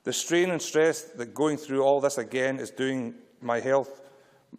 The strain and stress that going through all this again is, doing my health,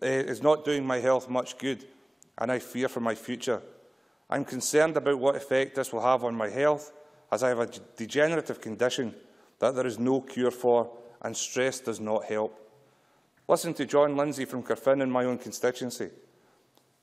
uh, is not doing my health much good, and I fear for my future. I'm concerned about what effect this will have on my health, as I have a degenerative condition that there is no cure for, and stress does not help. Listen to John Lindsay from Carfin in my own constituency.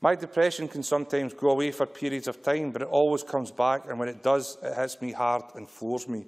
My depression can sometimes go away for periods of time, but it always comes back, and when it does, it hits me hard and floors me.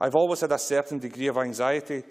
I've always had a certain degree of anxiety,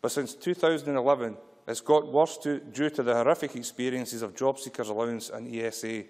but since 2011, it's got worse to, due to the horrific experiences of job seekers allowance and ESA.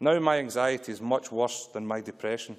Now my anxiety is much worse than my depression.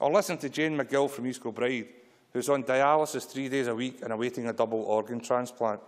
Or listen to Jane McGill from East Kilbride, who's on dialysis three days a week and awaiting a double organ transplant.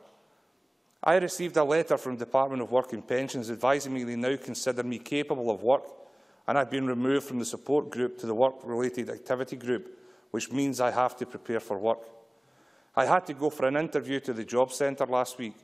I received a letter from the Department of Work and Pensions advising me they now consider me capable of work and I've been removed from the support group to the work-related activity group, which means I have to prepare for work. I had to go for an interview to the job centre last week,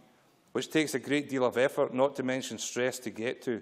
which takes a great deal of effort, not to mention stress, to get to.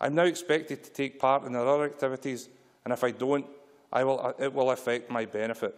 I'm now expected to take part in other activities, and if I don't, I will, it will affect my benefit.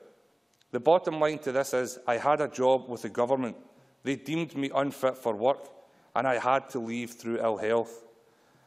The bottom line to this is I had a job with the government They deemed me unfit for work, and I had to leave through ill health.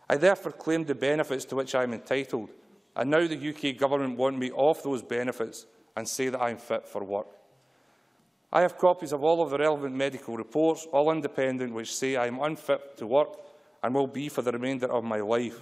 I therefore claimed the benefits to which I am entitled, and now the UK Government want me off those benefits and say that I am fit for work. I have copies of all of the relevant medical reports, all independent, which say I am unfit to work and will be for the remainder of my life.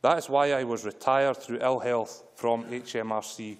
That is why I was retired through ill health from HMRC.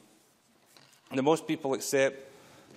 And most people accept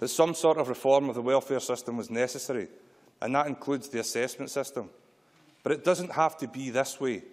that some sort of reform of the welfare system was necessary, and that includes the assessment system. But it doesn't have to be this way.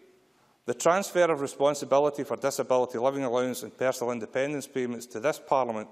The transfer of responsibility for disability living allowance and personal independence payments to this Parliament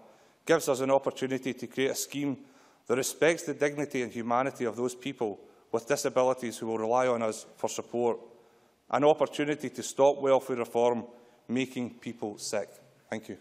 gives us an opportunity to create a scheme that respects the dignity and humanity of those people with disabilities who will rely on us for support. An opportunity to stop welfare reform making people sick. Thank you.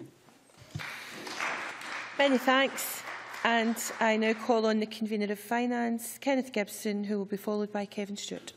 Many thanks. And I now call on the Convener of Finance, Kenneth Gibson, who will be followed by Kevin Stewart.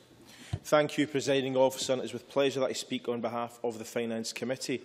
Thank you, Presiding Officer. and It is with pleasure that I speak on behalf of the Finance Committee.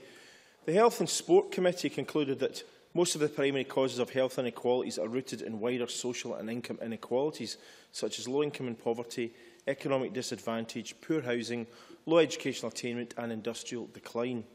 The Health and Sport Committee concluded that most of the primary causes of health inequalities are rooted in wider social and income inequalities, such as low income and poverty, economic disadvantage, poor housing, low educational attainment and industrial decline.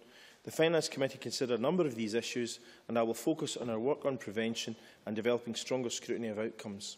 The Finance Committee considered a number of these issues and I will focus on our work on prevention and developing stronger scrutiny of outcomes.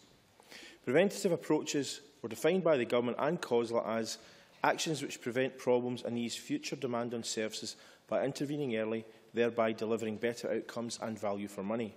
Preventative approaches were defined by the Government and COSLA as actions which prevent problems and ease future demand on services by intervening early, thereby delivering better outcomes and value for money.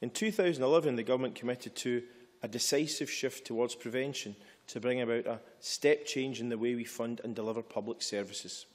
In 2011, the Government committed to a decisive shift towards prevention to bring about a step change in the way we fund and deliver public services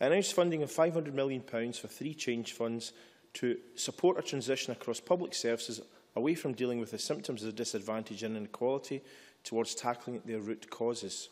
announced funding of £500 million for three change funds to support a transition across public services away from dealing with the symptoms of disadvantage and inequality towards tackling their root causes.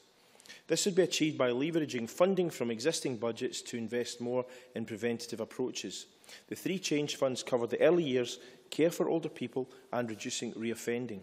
This would be achieved by leveraging funding from existing budgets to invest more in preventative approaches. The three change funds cover the early years, care for older people and reducing reoffending.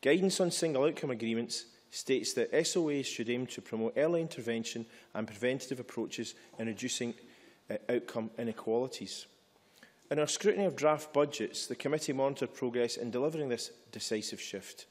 Guidance on single outcome agreements states that SOAs should aim to promote early intervention and preventative approaches in reducing uh, outcome inequalities. In our scrutiny of draft budgets, the committee monitored progress in delivering this decisive shift.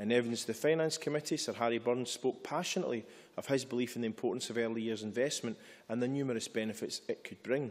In evidence the Finance Committee, Sir Harry Burns spoke passionately of his belief in the importance of early years investment and the numerous benefits it could bring.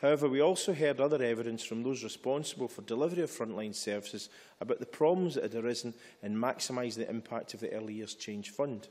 However, we also heard other evidence from those responsible for delivery of frontline services about the problems that had arisen in maximising the impact of the Early Years Change Fund.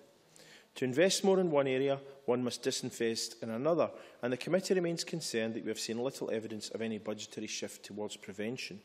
To invest more in one area, one must disinvest in another, and the committee remains concerned that we have seen little evidence of any budgetary shift towards prevention.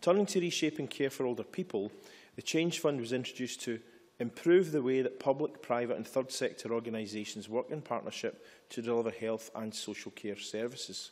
Turning to reshaping care for older people, the Change Fund was introduced to improve the way that public, private and third sector organisations work in partnership to deliver health and social care services.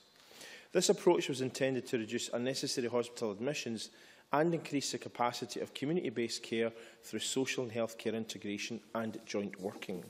This approach was intended to reduce unnecessary hospital admissions and increase the capacity of community-based care through social and healthcare integration and joint working.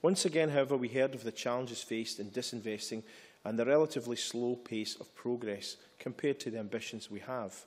Once again, however, we heard of the challenges faced in disinvesting and the relatively slow pace of progress compared to the ambitions we have.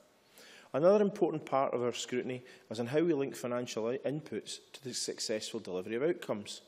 Another important part of our scrutiny is on how we link financial inputs to the successful delivery of outcomes.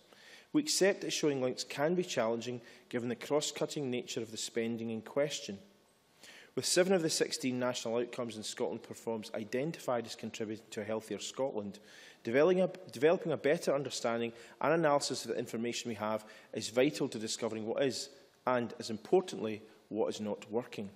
We accept that showing links can be challenging given the cross-cutting nature of the spending in question. With seven of the 16 national outcomes in Scotland performs identified as contributing to a healthier Scotland, developing a, developing a better understanding and analysis of the information we have is vital to discovering what is, and, as importantly, what is not working.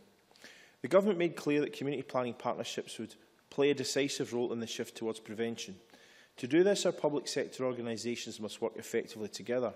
The Government made clear that community planning partnerships would play a decisive role in the shift towards prevention. To do this, our public sector organisations must work effectively together.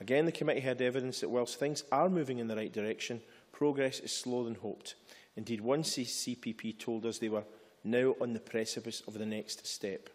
Again, the committee had evidence that whilst things are moving in the right direction, progress is slower than hoped. Indeed, one CPP told us they were now on the precipice of the next step.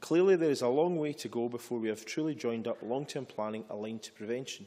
Clearly, there is a long way to go before we have truly joined up long-term planning aligned to prevention.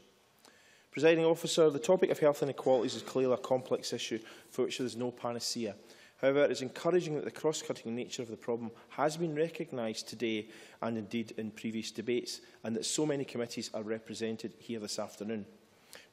Presiding officer, the topic of health inequalities is clearly a complex issue for which there is no panacea. However, it is encouraging that the cross-cutting nature of the problem has been recognised today and indeed in previous debates, and that so many committees are represented here this afternoon.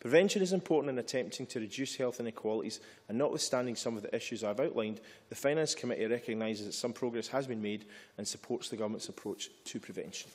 Prevention is important in attempting to reduce health inequalities, and notwithstanding some of the issues I have outlined, the Finance Committee recognises that some progress has been made and supports the Government's approach to prevention.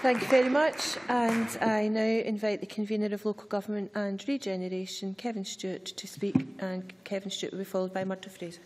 Thank you very much. And I now invite the Convener of Local Government and Regeneration, Kevin Stewart, to speak. And Kevin Stewart will be followed by Murdo Fraser.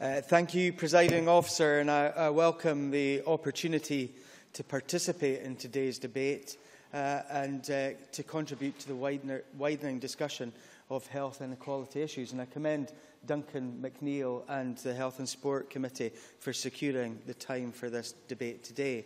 Uh, thank you, Presiding Officer, and I, I welcome the opportunity to participate in today's debate uh, and uh, to contribute to the widener, widening discussion of health inequality issues. And I commend Duncan McNeil and the Health and Sport Committee for securing the time for this debate today.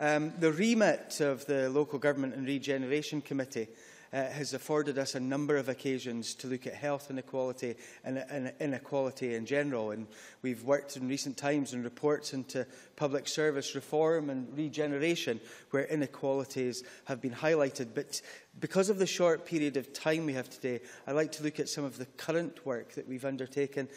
Um, the remit of the Local Government and Regeneration Committee uh, has afforded us a number of occasions to look at health inequality and, and inequality in general. And we've worked in recent times in reports into public service reform and regeneration where inequalities have been highlighted. But because of the short period of time we have today, I'd like to look at some of the current work that we've undertaken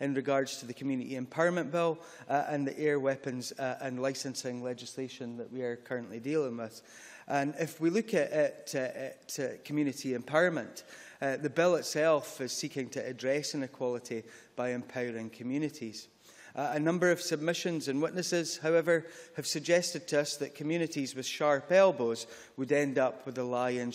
in regards to the Community Empowerment Bill uh, and the air weapons uh, and licensing legislation that we are currently dealing with. And if we look at, at, at community empowerment, uh, the bill itself is seeking to address inequality by empowering communities. Uh, a number of submissions and witnesses, however, have suggested to us that communities with sharp elbows would end up with a lion's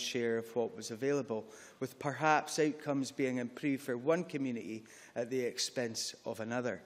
share of what was available, with perhaps outcomes being improved for one community at the expense of another.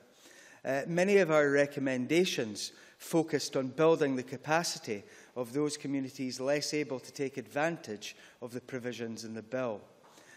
Uh, many of our recommendations focused on building the capacity of those communities less able to take advantage of the provisions in the bill.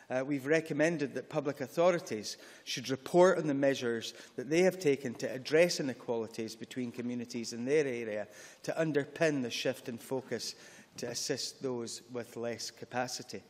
Uh, we've recommended that public authorities should report on the measures that they have taken to address inequalities between communities in their area to underpin the shift in focus to assist those with less capacity.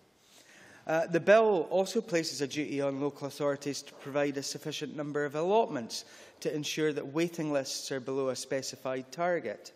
Uh, the bill also places a duty on local authorities to provide a sufficient number of allotments to ensure that waiting lists are below a specified target.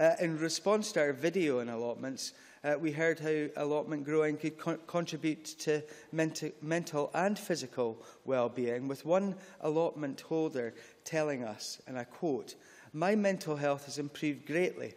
Uh, in response to our video on allotments, uh, we heard how allotment growing could co contribute to mental, mental and physical well-being, with one allotment holder telling us, and I quote, My mental health has improved greatly.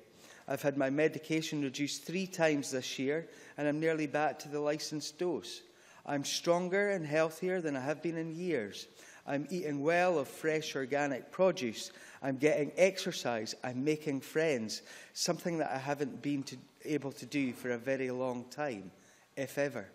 I've had my medication reduced three times this year, and I'm nearly back to the licensed dose. I'm stronger and healthier than I have been in years. I'm eating well of fresh organic produce. I'm getting exercise. I'm making friends, something that I haven't been to, able to do for a very long time, if ever.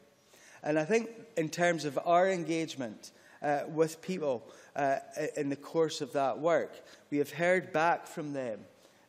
And I think, in terms of our engagement uh, with people uh, in the course of that work, we have heard back from them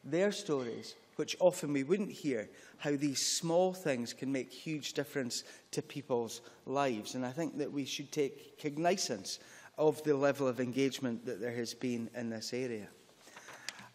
their stories which often we wouldn't hear, how these small things can make huge difference to people's lives. And I think that we should take cognizance of the level of engagement that there has been in this area.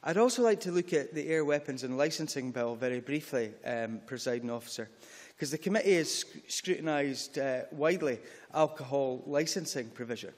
I'd also like to look at the Air Weapons and Licensing Bill very briefly, um, Presiding Officer, because the committee has scrutinised uh, widely alcohol licensing provision.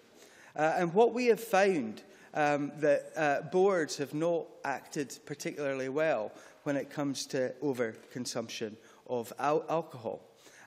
Uh, and what we have found um, that uh, boards have not acted particularly well when it comes to overconsumption of al alcohol.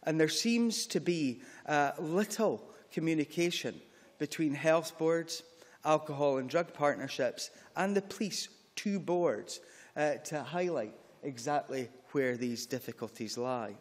And there seems to be uh, little communication between health boards, alcohol and drug partnerships and the police two boards uh, to highlight exactly where these difficulties lie.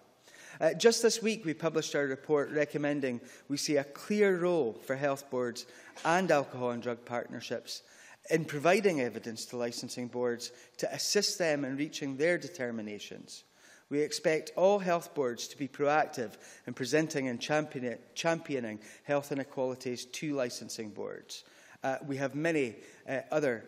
Uh, just this week, we published our report recommending we see a clear role for health boards and alcohol and drug partnerships in providing evidence to licensing boards to assist them in reaching their determinations. We expect all health boards to be proactive in presenting and championing health inequalities to licensing boards. Uh, we have many uh, other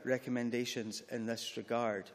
recommendations in this regard.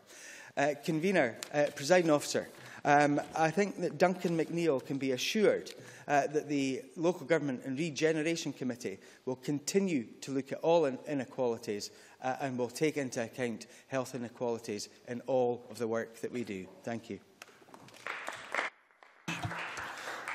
Uh, convener, uh, presiding officer, um, I think that Duncan McNeil can be assured uh, that the Local Government and Regeneration Committee will continue to look at all in inequalities uh, and will take into account health inequalities in all of the work that we do. Thank you.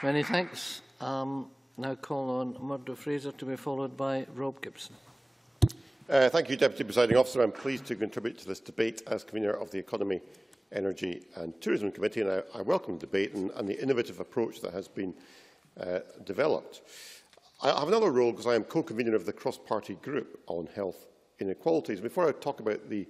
Many thanks. Um, now call on Murdo Fraser to be followed by Rob Gibson. Uh, thank you, Deputy Presiding Officer. I'm pleased to contribute to this debate as convener of the Economy, Energy and Tourism Committee, and I, I welcome the debate and, and the innovative approach that has been uh, developed. I have another role because I am co-convener of the cross-party group on health inequalities. Before I talk about the,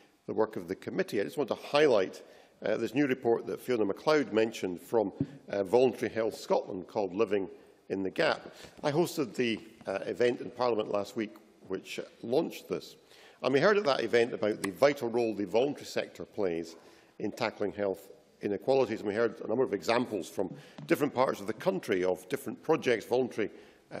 the work of the committee, I just want to highlight uh, this new report that Fiona McLeod mentioned from uh, Voluntary Health Scotland called Living in the Gap. I hosted the uh, event in Parliament last week which launched this. And we heard at that event about the vital role the voluntary sector plays in tackling health inequalities. And we heard a number of examples from different parts of the country of different projects, voluntary uh,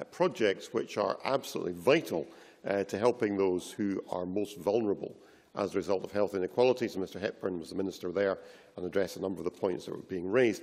projects, which are absolutely vital uh, to helping those who are most vulnerable as a result of health inequalities. And Mr Hepburn was the Minister there and addressed a number of the points that were being raised.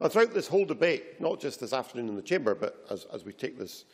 And throughout this whole debate, not just this afternoon in the Chamber, but as, as we take this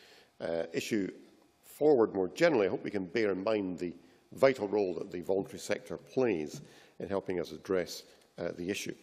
uh, issue forward more generally, I hope we can bear in mind the vital role that the voluntary sector plays in helping us address uh, the issue.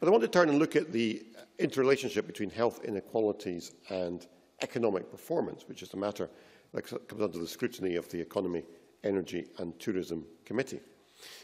But I want to turn and look at the interrelationship between health inequalities and economic performance, which is a matter that comes under the scrutiny of the Economy, Energy and Tourism Committee.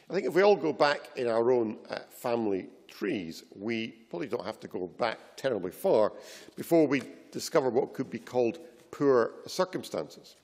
I think if we all go back in our own uh, family trees, we probably don't have to go back terribly far before we discover what could be called poor circumstances.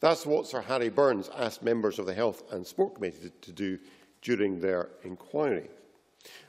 That's what Sir Harry Burns asked members of the Health and Sport Committee to, to do during their inquiry.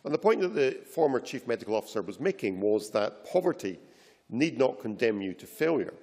And the point that the former Chief Medical Officer was making was that poverty need not condemn you to failure.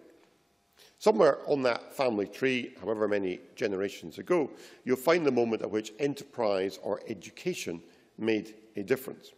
Somewhere on that family tree, however many generations ago, you'll find the moment at which enterprise or education made a difference.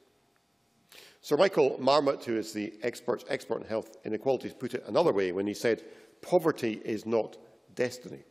Sir Michael Marmot, who is the expert, expert in health inequalities, put it another way when he said, poverty is not destiny.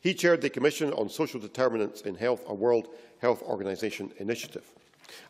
He chaired the Commission on Social Determinants in Health, a World Health Organization initiative.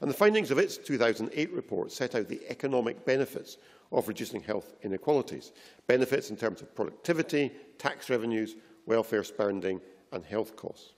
And the findings of its 2008 report set out the economic benefits of reducing health inequalities. Benefits in terms of productivity, tax revenues, welfare spending and health costs.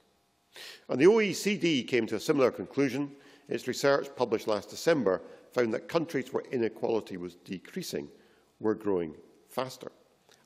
And the OECD came to a similar conclusion. Its research, published last December, found that countries where inequality was decreasing were growing faster.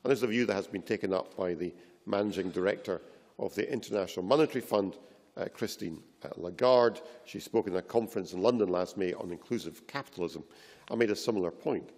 And this is a view that has been taken up by the Managing Director of the International Monetary Fund, uh, Christine uh, Lagarde. She spoke in a conference in London last May on inclusive capitalism and made a similar point.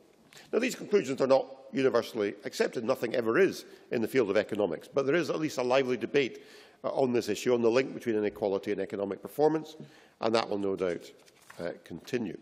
Now, these conclusions are not universally accepted. Nothing ever is in the field of economics. But there is at least a lively debate uh, on this issue, on the link between inequality and economic performance, and that will no doubt uh, continue.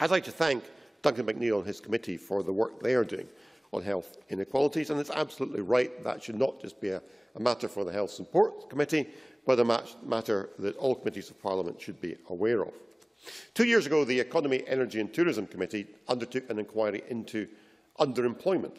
I'd like to thank Duncan McNeil and his committee for the work they are doing on health inequalities, and it's absolutely right that should not just be a, a matter for the Health Support Committee, but a matter that all committees of Parliament should be aware of. Two years ago, the Economy, Energy and Tourism Committee undertook an inquiry into underemployment,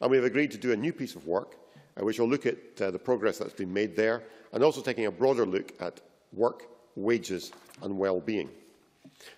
and we have agreed to do a new piece of work uh, which will look at uh, the progress that's been made there, and also taking a broader look at work wages and well-being.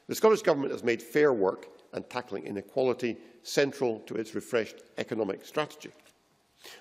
The Scottish Government has made fair work and tackling inequality central to its refreshed economic strategy.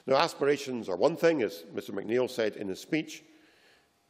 Now, aspirations are one thing, as Mr McNeil said in his speech,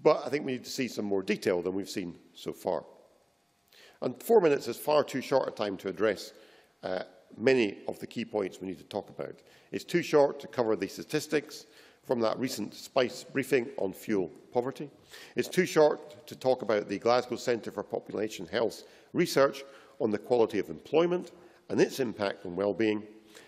but I think we need to see some more detail than we've seen so far. And four minutes is far too short a time to address uh, many of the key points we need to talk about. It's too short to cover the statistics from that recent SPICE briefing on fuel poverty. It's too short to talk about the Glasgow Centre for Population Health research on the quality of employment and its impact on well-being.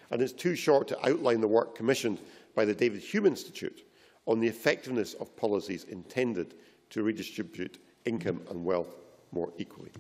And it's too short to outline the work commissioned by the David Hume Institute on the effectiveness of policies intended to redistribute income and wealth more equally.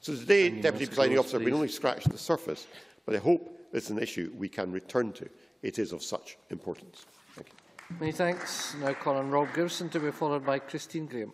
So today, Deputy Presiding Officer, we only scratched the surface, but I hope this is an issue we can return to. It is of such importance. Thank you. Many thanks. Now calling Rob Gibson to be followed by Christine Grahame.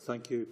Thank you,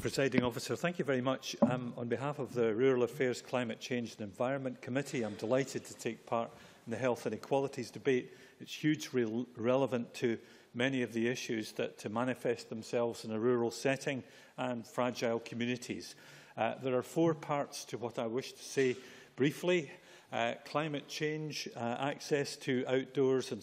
Presiding Officer. Thank you very much. Um, on behalf of the Rural Affairs, Climate Change and Environment Committee, I'm delighted to take part in the health and inequalities debate. It's hugely relevant to many of the issues that to manifest themselves in a rural setting and fragile communities. Uh, there are four parts to what I wish to say briefly. Uh, climate change, uh, access to outdoors and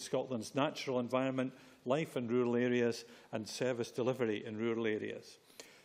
Scotland's natural environment, life in rural areas and service delivery in rural areas.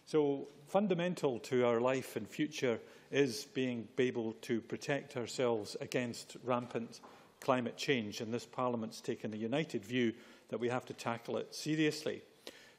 So fundamental to our life and future is being able to protect ourselves against rampant climate change and this Parliament's taken a united view that we have to tackle it seriously.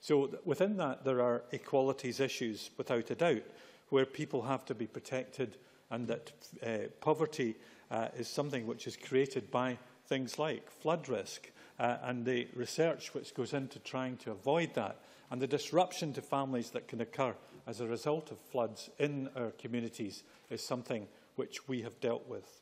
So within that, there are equalities issues, without a doubt, where people have to be protected and that uh, poverty uh, is something which is created by things like flood risk uh, and the research which goes into trying to avoid that and the disruption to families that can occur as a result of floods in our communities is something which we have dealt with.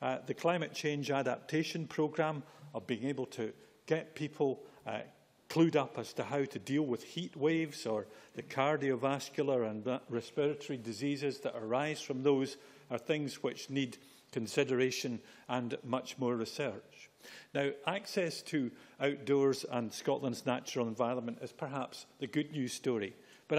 Uh, the climate change adaptation programme of being able to get people uh, clued up as to how to deal with heat waves or the cardiovascular and respiratory diseases that arise from those are things which need consideration and much more research. Now, access to outdoors and Scotland's natural environment is perhaps the good news story, but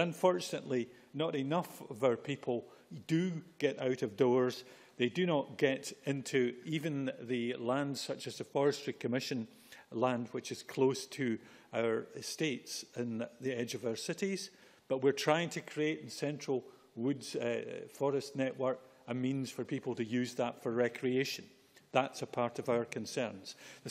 unfortunately, not enough of our people do get out of doors. They do not get into even the land such as the Forestry Commission land which is close to our estates and the edge of our cities, but we're trying to create in central woods uh, forest network a means for people to use that for recreation. That's a part of our concerns. The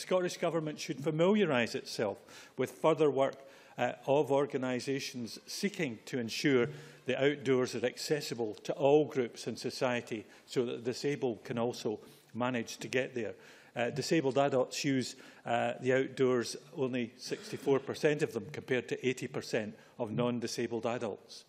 Scottish Government should familiarise itself with further work uh, of organisations seeking to ensure the outdoors are accessible to all groups in society so that the disabled can also manage to get there. Uh, disabled adults use uh, the outdoors only 64% of them compared to 80% of non-disabled adults.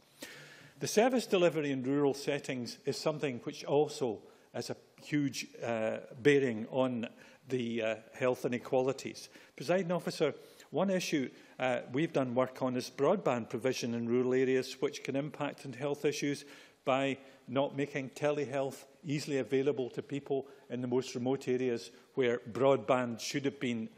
The service delivery in rural settings is something which also has a huge uh, bearing on the uh, health inequalities. Presiding officer, one issue uh, we've done work on is broadband provision in rural areas which can impact on health issues by not making telehealth easily available to people in the most remote areas where broadband should have been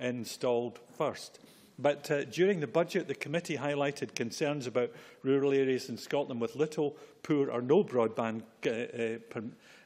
installed first. But uh, during the budget, the committee highlighted concerns about rural areas in Scotland with little, poor or no broadband uh, uh,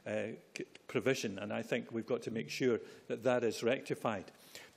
uh provision, and I think we've got to make sure that that is rectified.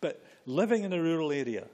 But living in a rural area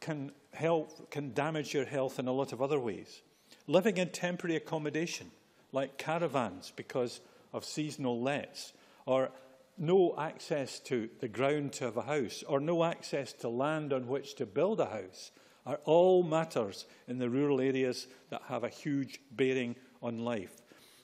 can, help, can damage your health in a lot of other ways. Living in temporary accommodation, like caravans because of seasonal lets, or no access to the ground to have a house or no access to land on which to build a house are all matters in the rural areas that have a huge bearing on life.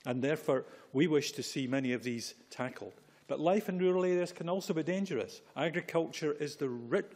And therefore, we wish to see many of these tackled. But life in rural areas can also be dangerous. Agriculture is the,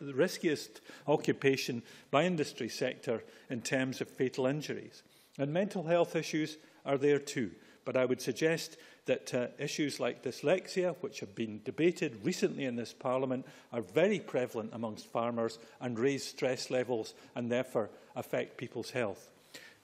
the riskiest occupation by industry sector in terms of fatal injuries. And mental health issues are there too. But I would suggest that uh, issues like dyslexia, which have been debated recently in this Parliament, are very prevalent amongst farmers and raise stress levels and therefore affect people's health.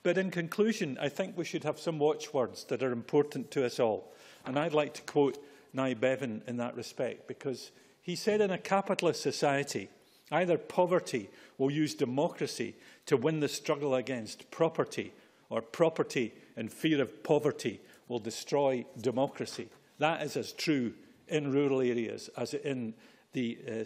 But in conclusion, I think we should have some watchwords that are important to us all. And I'd like to quote Nye Bevan in that respect, because he said in a capitalist society, Either poverty will use democracy to win the struggle against property, or property in fear of poverty will destroy democracy. That is as true in rural areas as in the uh,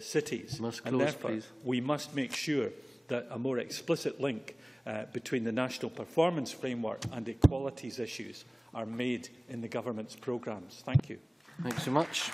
cities. Must and close, therefore, please. we must make sure that a more explicit link uh, between the national performance framework and equalities issues are made in the government's programmes. Thank you. Thanks so much.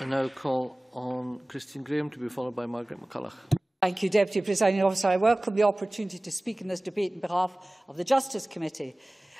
I now call on Christine Grahame to be followed by Margaret McCulloch. Thank you, Deputy Presiding Officer. I welcome the opportunity to speak in this debate on behalf of the Justice Committee.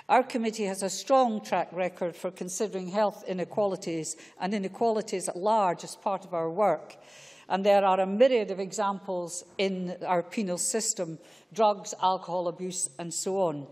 Our committee has a strong track record for considering health inequalities and inequalities at large as part of our work. And there are a myriad of examples in our penal system, drugs, alcohol abuse and so on.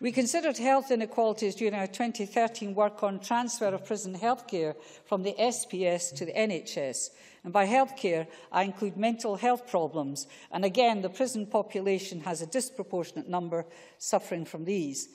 We considered health inequalities during our 2013 work on transfer of prison healthcare from the SPS to the NHS. And by healthcare, I include mental health problems. And again, the prison population has a disproportionate number suffering from these.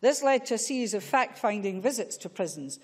This led to a series of fact-finding visits to prisons.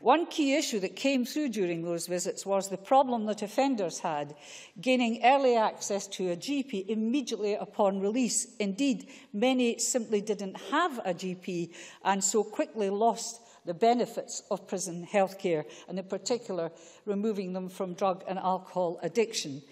One key issue that came through during those visits was the problem that offenders had gaining early access to a GP immediately upon release. Indeed, many simply didn't have a GP and so quickly lost the benefits of prison healthcare, and in particular, removing them from drug and alcohol addiction.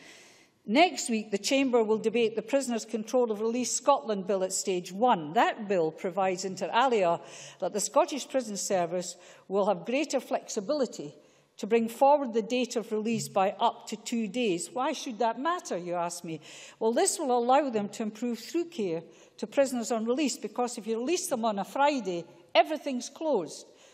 Next week, the Chamber will debate the Prisoners' Control of Release Scotland Bill at stage one. That bill provides inter alia that the Scottish Prison Service will have greater flexibility to bring forward the date of release by up to two days. Why should that matter, you ask me? Well, this will allow them to improve through care to prisoners on release, because if you release them on a Friday, everything's closed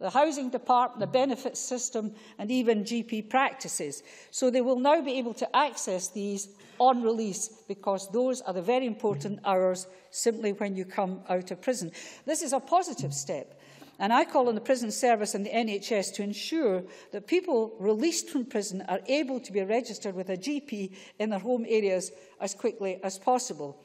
the housing department, the benefits system and even GP practices. So they will now be able to access these on release because those are the very important hours simply when you come out of prison. This is a positive step. And I call on the prison service and the NHS to ensure that people released from prison are able to be registered with a GP in their home areas as quickly as possible.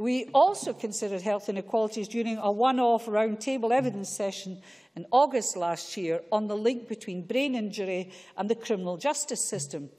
We also considered health inequalities during a one-off round-table evidence session in August last year on the link between brain injury and the criminal justice system,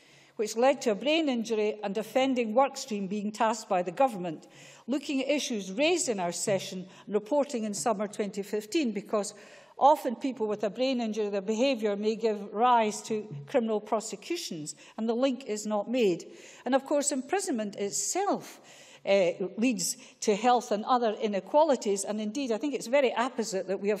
which led to a brain injury and offending workstream being tasked by the government, looking at issues raised in our session and reporting in summer 2015, because often people with a brain injury, their behaviour may give rise to criminal prosecutions, and the link is not made. And of course, imprisonment itself uh, leads to health and other inequalities. And indeed, I think it's very apposite that we have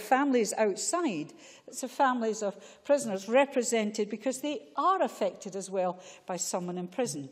families outside, it's the families of prisoners represented because they are affected as well by someone in prison.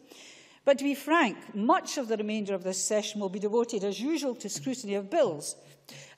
But to be frank, much of the remainder of this session will be devoted, as usual, to scrutiny of bills.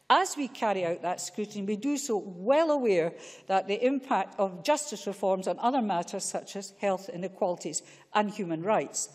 As we carry out that scrutiny, we do so well aware that the impact of justice reforms on other matters such as health inequalities and human rights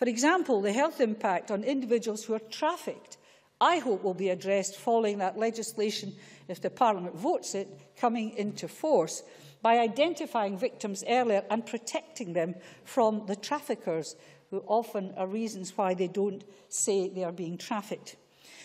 For example, the health impact on individuals who are trafficked, I hope will be addressed following that legislation, if the Parliament votes it, coming into force, by identifying victims earlier and protecting them from the traffickers, who often are reasons why they don't say they are being trafficked.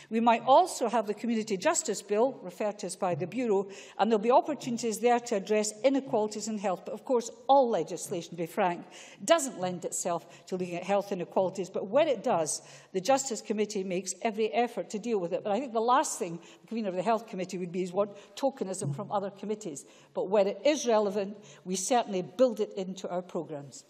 We might also have the Community Justice Bill, referred to as by the Bureau, and there will be opportunities there to address inequalities in health. But of course, all legislation, to be frank, doesn't lend itself to looking at health inequalities. But when it does, the Justice Committee makes every effort to deal with it. But I think the last thing the Convener of the Health Committee would be is want tokenism from other committees. But when it is relevant, we certainly build it into our programmes.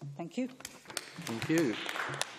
Thank you. Thank you.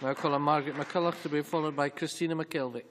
Now call on Margaret McCulloch to be followed by Christina McKelvie.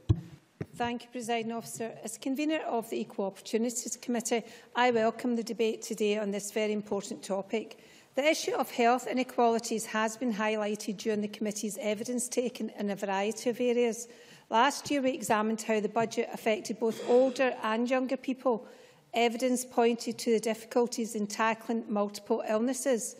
Thank you, President Officer. As convener of the Equal Opportunities Committee, I welcome the debate today on this very important topic. The issue of health inequalities has been highlighted during the committee's evidence taken in a variety of areas. Last year, we examined how the budget affected both older and younger people. Evidence pointed to the difficulties in tackling multiple illnesses.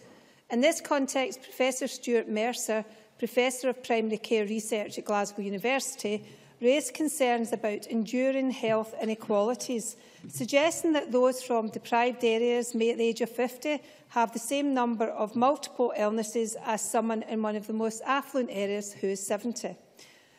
In this context, Professor Stewart Mercer, Professor of Primary Care Research at Glasgow University, raised concerns about enduring health inequalities, suggesting that those from deprived areas may at the age of 50 have the same number of multiple illnesses as someone in one of the most affluent areas who is 70.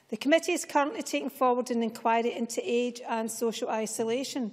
The committee is currently taking forward an inquiry into age and social isolation.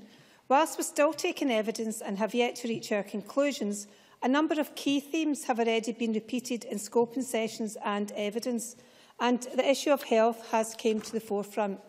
Whilst we're still taking evidence and have yet to reach our conclusions, A number of key themes have already been repeated in scoping sessions and evidence, and the issue of health has come to the forefront.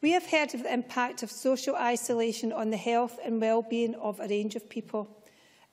We have heard of the impact of social isolation on the health and well-being of a range of people.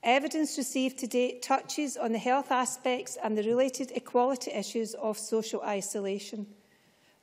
Evidence received to date touches on the health aspects and the related equality issues of social isolation.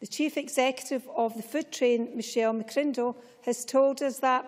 The Chief Executive of the Food Train, Michelle McCrindle, has told us that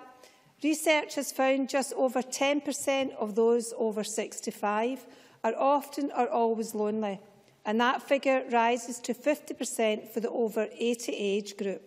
research has found just over 10% of those over 65 are often or always lonely, and that figure rises to 50% for the over 80 age group.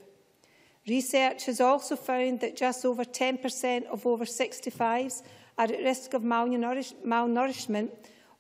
Research has also found that just over 10% of over 65s are at risk of malnourish malnourishment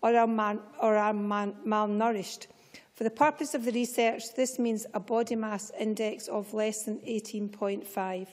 or are, man or are man malnourished. For the purpose of the research, this means a body mass index of less than 18.5.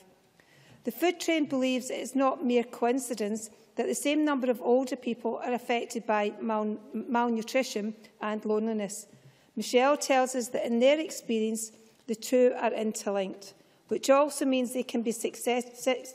The food train believes it is not mere coincidence that the same number of older people are affected by mal malnutrition and loneliness. Michelle tells us that in their experience, the two are interlinked, which also means they can be success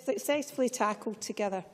successfully tackled together.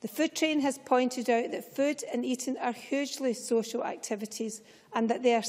The food train has pointed out that food and eating are hugely social activities and that, they are,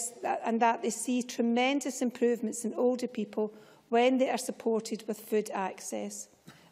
and that they see tremendous improvements in older people when they are supported with food access.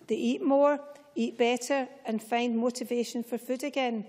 They eat more, eat better and find motivation for food again.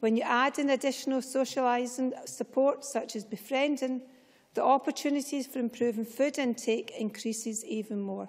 When you add in additional socialising support such as befriending, the opportunities for improving food intake increases even more.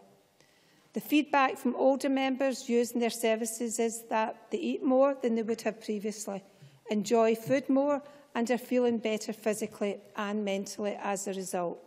The feedback from older members using their services is that they eat more than they would have previously, enjoy food more and are feeling better physically and mentally as a result.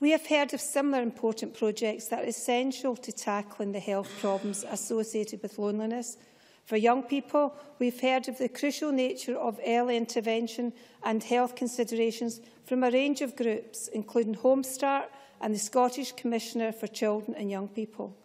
We have heard of similar important projects that are essential to tackling the health problems associated with loneliness. For young people, we've heard of the crucial nature of early intervention and health considerations from a range of groups, including Home Start and the Scottish Commissioner for Children and Young People.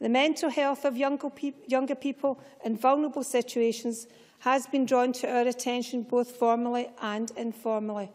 The mental health of younger, younger people in vulnerable situations has been drawn to our attention both formally and informally.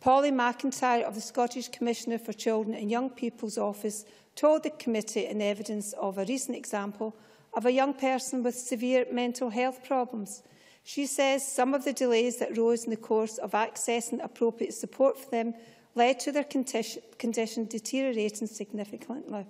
Polly McIntyre of the Scottish Commissioner for Children and Young People's Office told the committee in evidence of a recent example of a young person with severe mental health problems. She says some of the delays that rose in the course of accessing appropriate support for them led to their condition deteriorating significantly.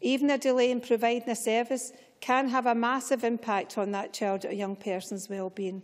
Even a delay in providing a service can have a massive impact on that child or young person's well-being.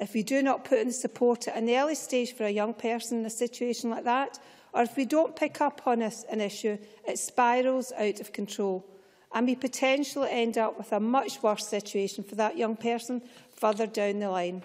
if we do not put in support at an early stage for a young person in a situation like that, or if we don't pick up on this, an issue, it spirals out of control. And we potentially end up with a much worse situation for that young person further down the line.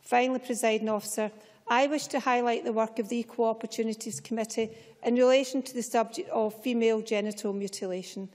Finally, presiding officer, I wish to highlight the work of the Equal Opportunities Committee in relation to the subject of female genital mutilation.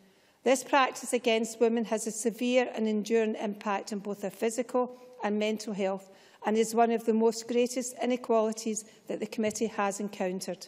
This practice against women has a severe and enduring impact on both their physical and mental health, and is one of the most greatest inequalities that the committee has encountered.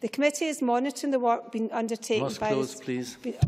The committee is monitoring the work being undertaken, by, close,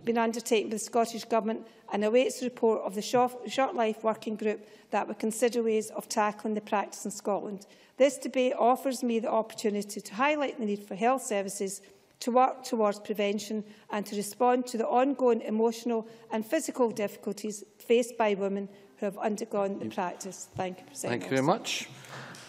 been undertaken by the Scottish Government and awaits the report of the Short, Short Life Working Group that will consider ways of tackling the practice in Scotland. This debate offers me the opportunity to highlight the need for health services to work towards prevention and to respond to the ongoing emotional and physical difficulties faced by women who have undergone the practice. Thank you, President. Thank you very much.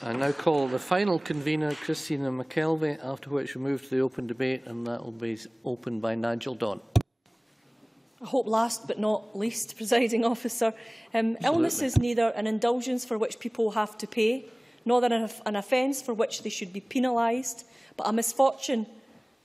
I now call the final convener, Christina McKelvie, after which we move to the open debate, and that will be opened by Nigel Don. I hope last but not least, presiding officer, um, illness is neither an indulgence for which people have to pay, nor an, an offence for which they should be penalised, but a misfortune,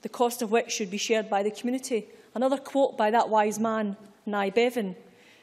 the cost of which should be shared by the community. Another quote by that wise man, Nye Bevan.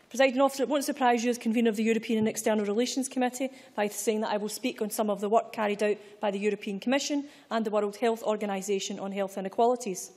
Presiding officer, it won't surprise you as convener of the European and External Relations Committee by saying that I will speak on some of the work carried out by the European Commission and the World Health Organization on health inequalities.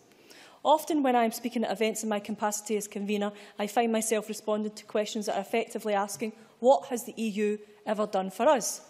Often when I am speaking at events in my capacity as convener, I find myself responding to questions that are effectively asking, what has the EU ever done for us?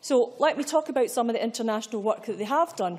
So let me talk about some of the international work that they have done.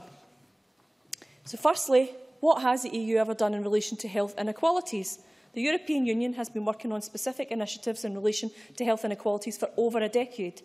So firstly, what has the EU ever done in relation to health inequalities? The European Union has been working on specific initiatives in relation to health inequalities for over a decade.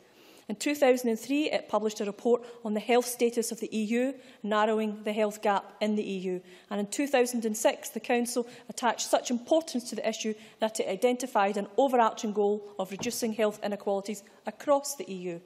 In 2003, it published a report on the health status of the EU, narrowing the health gap in the EU. And in 2006, the Council attached such importance to the issue that it identified an overarching goal of reducing health inequalities across the EU.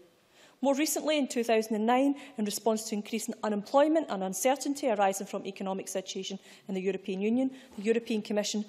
More recently, in 2009, in response to increasing unemployment and uncertainty arising from economic situation in the European Union, the European Commission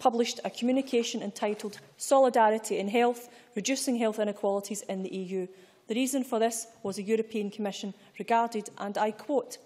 published a communication entitled Solidarity in Health, Reducing Health Inequalities in the EU. The reason for this was the European Commission regarded, and I quote,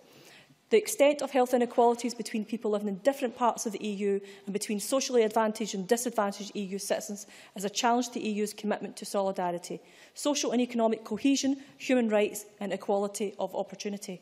the extent of health inequalities between people living in different parts of the EU and between socially advantaged and disadvantaged EU citizens is a challenge to the EU's commitment to solidarity, social and economic cohesion, human rights and equality of opportunity.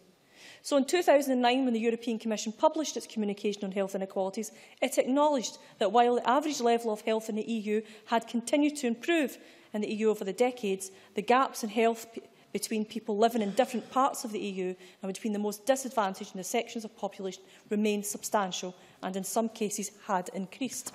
So in 2009, when the European Commission published its communication on health inequalities, it acknowledged that while the average level of health in the EU had continued to improve in the EU over the decades, the gaps in health between people living in different parts of the EU and between the most disadvantaged and the sections of population remain substantial and in some cases had increased.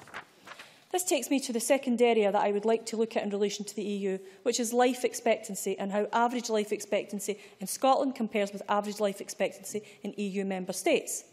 This takes me to the second area that I would like to look at in relation to the EU, which is life expectancy and how average life expectancy in Scotland compares with average life expectancy in EU member states.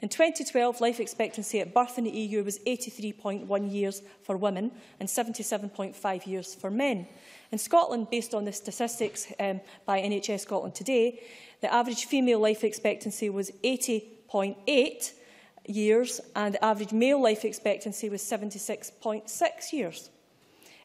In 2012, life expectancy at birth in the EU was 83.1 years for women and 77.5 years for men. In Scotland, based on the statistics um, by NHS Scotland today, the average female life expectancy was 80.8 years and the average male life expectancy was 76.6 years.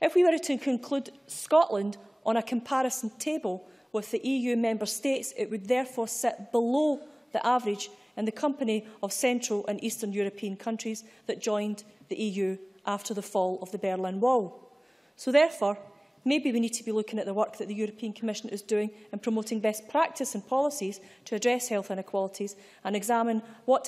If we were to conclude Scotland on a comparison table with the EU member states, it would therefore sit below the average in the company of Central and Eastern European countries that joined the EU after the fall of the Berlin Wall. So therefore, maybe we need to be looking at the work that the European Commission is doing in promoting best practice and policies to address health inequalities and examine what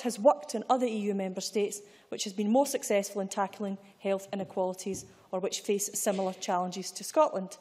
has worked in other EU member states which has been more successful in tackling health inequalities or which face similar challenges to Scotland.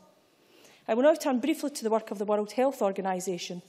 I will now turn briefly to the work of the World Health Organization.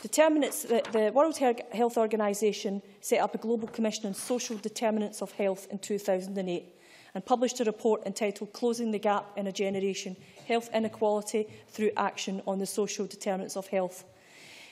Determinants, the, the World Health Organization set up a Global Commission on Social Determinants of Health in 2008 and published a report entitled Closing the Gap in a Generation, Health Inequality Through Action on the Social Determinants of Health.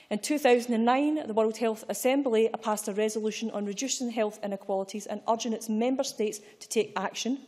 In 2009, the World Health Assembly passed a resolution on reducing health inequalities and urging its member states to take action.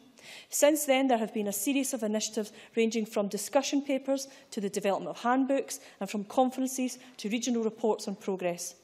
Since then, there have been a series of initiatives ranging from discussion papers to the development of handbooks and from conferences to regional reports on progress.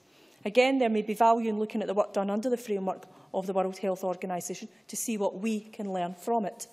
Again, there may be value in looking at the work done under the framework of the World Health Organization to see what we can learn from it.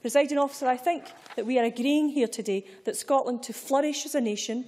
Presiding officer, I think that we are agreeing here today that Scotland, to flourish as a nation,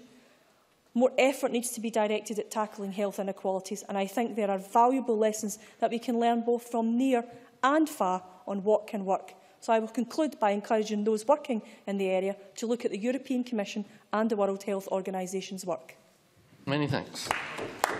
more effort needs to be directed at tackling health inequalities, and I think there are valuable lessons that we can learn both from near and far on what can work. So I will conclude by encouraging those working in the area to look at the European Commission and the World Health Organisation's work. Many thanks.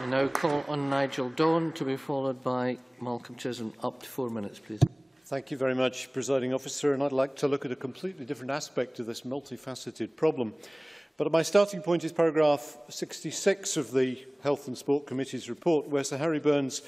We now call on Nigel Don to be followed by Malcolm Chisholm. Up to four minutes, please. Thank you very much, Presiding Officer. And I'd like to look at a completely different aspect of this multifaceted problem. But my starting point is paragraph 66 of the Health and Sport Committee's report, where Sir Harry Burns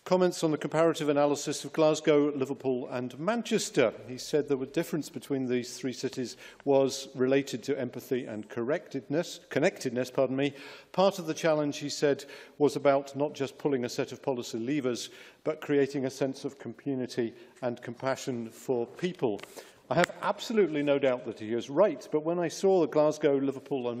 comments on the comparative analysis of Glasgow, Liverpool and Manchester. He said the difference between these three cities was related to empathy and correctedness, connectedness. Pardon me. Part of the challenge, he said, was about not just pulling a set of policy levers, but creating a sense of community and compassion for people. I have absolutely no doubt that he is right, but when I saw the Glasgow, Liverpool and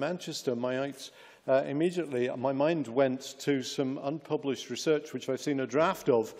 Manchester, my eyes uh, immediately my mind went to some unpublished research which I've seen a draft of,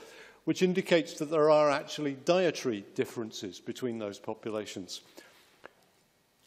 which indicates that there are actually dietary differences between those populations.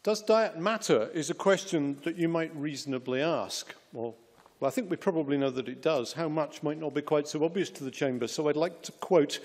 Does diet matter is a question that you might reasonably ask. Well, well, I think we probably know that it does. How much might not be quite so obvious to the Chamber. So I'd like to quote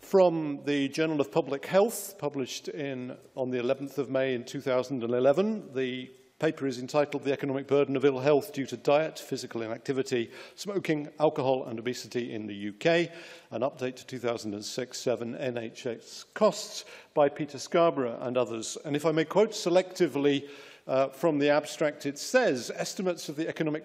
from the Journal of Public Health, published in, on the 11th of May in 2011. The paper is entitled The Economic Burden of Ill Health Due to Diet, Physical Inactivity, Smoking, Alcohol and Obesity in the UK, an update to 2006-7 NHS costs by Peter Scarborough and others. And if I may quote selectively uh, from the abstract, it says, estimates of the economic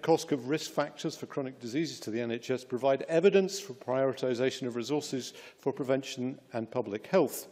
cost of risk factors for chronic diseases to the NHS provide evidence for prioritisation of resources for prevention and public health.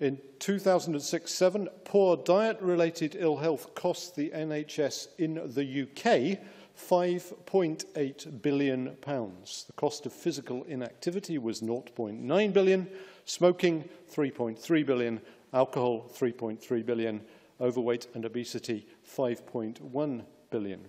In 2006-7, poor diet-related ill health cost the NHS in the UK £5.8 billion. The cost of physical inactivity was £0.9 billion, smoking £3.3 billion, alcohol £3.3 billion, overweight and obesity £5.1 billion.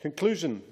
Conclusion.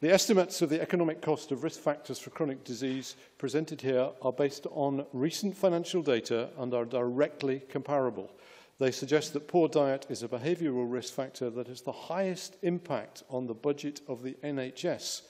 The estimates of the economic cost of risk factors for chronic disease presented here are based on recent financial data and are directly comparable. They suggest that poor diet is a behavioural risk factor that has the highest impact on the budget of the NHS,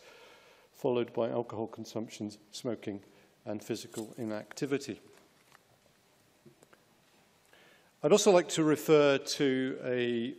followed by alcohol consumption, smoking and physical inactivity. I'd also like to refer to a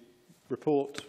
report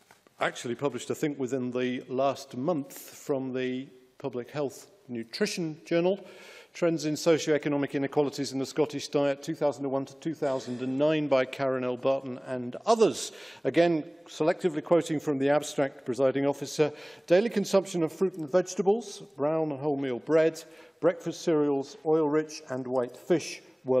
actually published, I think, within the last month from the Public Health Nutrition Journal, Trends in Socioeconomic Inequalities in the Scottish Diet, 2001 to 2009 by Karen L. Barton and others. Again, selectively quoting from the abstract presiding officer, daily consumption of fruit and vegetables, brown and wholemeal bread, breakfast cereals, oil-rich and white fish were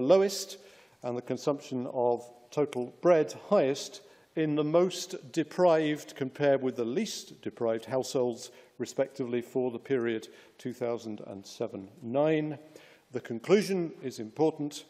lowest, and the consumption of total bread highest in the most deprived compared with the least deprived households, respectively, for the period 2007-9. The conclusion is important.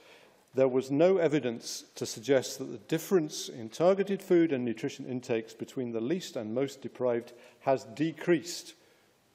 There was no evidence to suggest that the difference in targeted food and nutrition intakes between the least and most deprived has decreased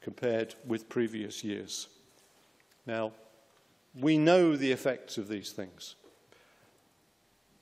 compared with previous years. Now, we know the effects of these things.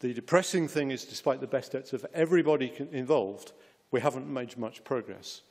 The depressing thing is, despite the best efforts of everybody involved, we haven't made much progress.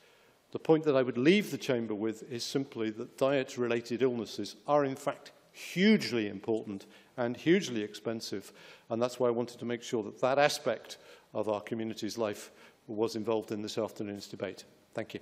The point that I would leave the chamber with is simply that diet-related illnesses are in fact hugely important and hugely expensive. And that's why I wanted to make sure that that aspect of our community's life was involved in this afternoon's debate. Thank you.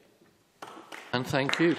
And thank you.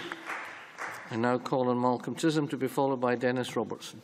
I now call on Malcolm Chisholm to be followed by Dennis Robertson.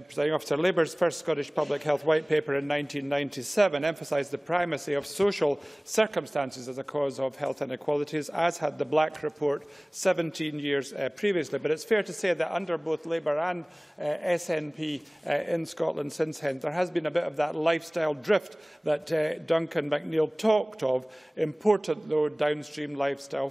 Presiding Officer, Labour's first Scottish Public Health White Paper in 1997 emphasised the primacy of social circumstances as a cause of health inequalities, as had the Black Report 17 years uh, previously. But it's fair to say that under both Labour and uh, SNP uh, in Scotland since then, there has been a bit of that lifestyle drift that uh, Duncan McNeil talked of, important though downstream lifestyle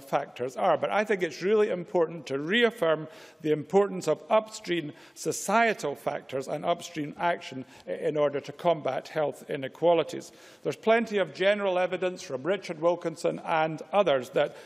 factors are. But I think it's really important to reaffirm the importance of upstream societal factors and upstream action in order to combat health inequalities. There's plenty of general evidence from Richard Wilkinson and others that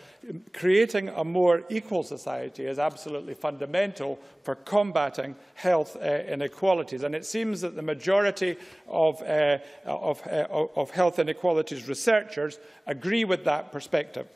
creating a more equal society is absolutely fundamental for combating health uh, inequalities. And it seems that the majority of, uh, of, uh, of health inequalities researchers agree with that perspective.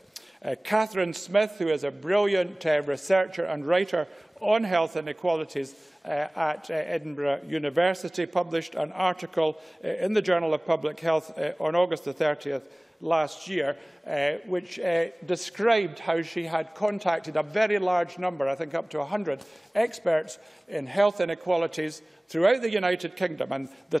Uh, Katherine Smith, who is a brilliant uh, researcher and writer on health inequalities, at uh, Edinburgh University published an article uh, in the Journal of Public Health uh, on August the 30th last year, uh, which uh, described how she had contacted a very large number, I think up to 100, experts in health inequalities throughout the United Kingdom. And the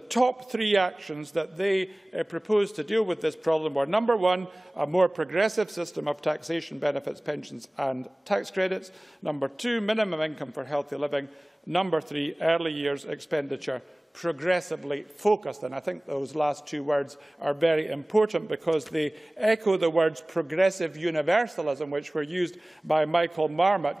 top three actions that they uh, proposed to deal with this problem were, number one, a more progressive system of taxation, benefits, pensions and tax credits. Number two, minimum income for healthy living. Number three, early years expenditure progressively focused. And I think those last two words are very important because they echo the words progressive universalism, which were used by Michael Marmot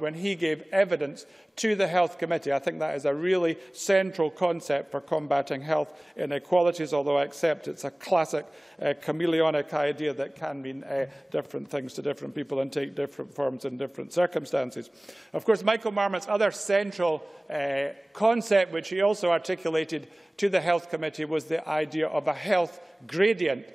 when he gave evidence to the Health Committee. I think that is a really central concept for combating health inequalities, although I accept it's a classic uh, chameleonic idea that can mean uh, different things to different people and take different forms in different circumstances. Of course, Michael Marmot's other central uh, concept, which he also articulated to the Health Committee, was the idea of a health gradient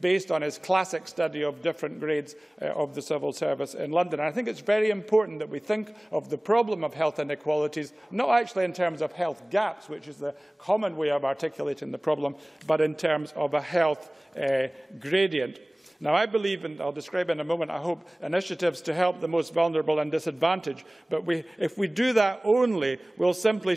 based on his classic study of different grades uh, of the civil service in London. And I think it's very important that we think of the problem of health inequalities, not actually in terms of health gaps, which is the common way of articulating the problem, but in terms of a health uh, gradient. Now, I believe, and I'll describe in a moment, I hope, initiatives to help the most vulnerable and disadvantaged. But we, if we do that only, we'll simply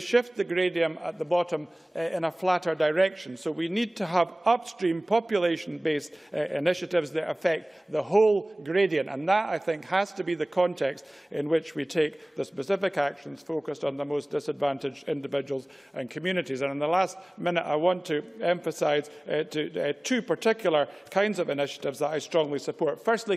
shift the gradient at the bottom uh, in a flatter direction. So we need to have upstream population-based uh, initiatives that affect the whole gradient. And that, I think, has to be the context in which we take the specific actions focused on the most disadvantaged individuals and communities. And in the last minute, I want to emphasise uh, to, uh, two particular kinds of initiatives that I strongly support. Firstly,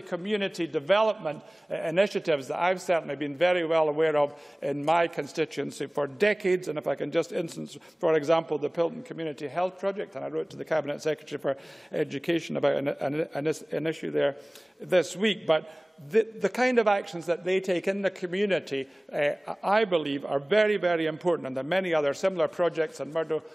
community development uh, initiatives that I've certainly been very well aware of in my constituency for decades. And if I can just instance, for example, the Pilton Community Health Project, and I wrote to the Cabinet Secretary for Education about an, an, an issue there this week. But the, the kind of actions that they take in the community, uh, I believe, are very, very important. And there are many other similar projects, and Murdo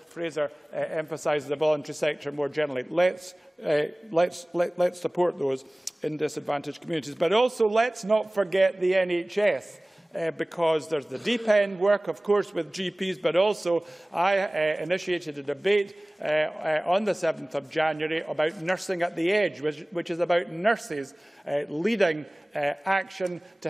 Fraser uh, emphasises the voluntary sector more generally. Let's, uh, let's, let, let's support those in disadvantaged communities. But also, let's not forget the NHS uh, because there's the deep end work, of course, with GPs, but also I uh, initiated a debate uh, uh, on the 7th of January about nursing at the edge, which, which is about nurses uh, leading uh, action to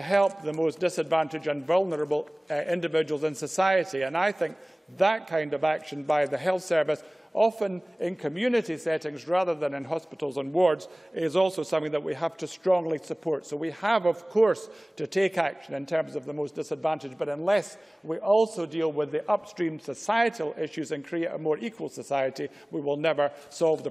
help the most disadvantaged and vulnerable individuals in society. And I think that kind of action by the health service often in community settings rather than in hospitals and wards, is also something that we have to strongly support. So we have, of course, to take action in terms of the most disadvantaged, but unless we also deal with the upstream societal issues and create a more equal society, we will never solve the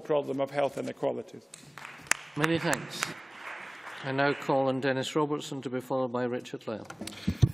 problem of health inequalities. Many thanks. I now call on Dennis Robertson to be followed by Richard Lyle.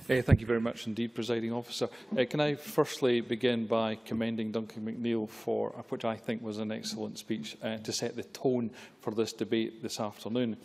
Uh, thank you very much indeed, Presiding Officer. Uh, can I firstly begin by commending Duncan McNeil for uh, which I think was an excellent speech uh, to set the tone for this debate this afternoon.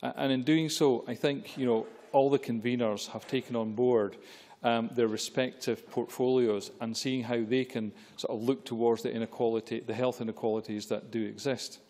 And in doing so, I think you know all the conveners have taken on board um, their respective portfolios and seeing how they can sort of look towards the inequality, the health inequalities that do exist.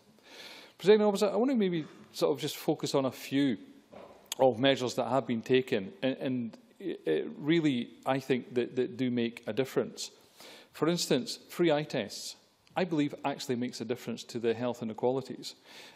Presiding Officer, I want to maybe sort of just focus on a few of measures that have been taken and, and really, I think, that, that do make a difference. For instance, free eye tests, I believe, actually makes a difference to the health inequalities.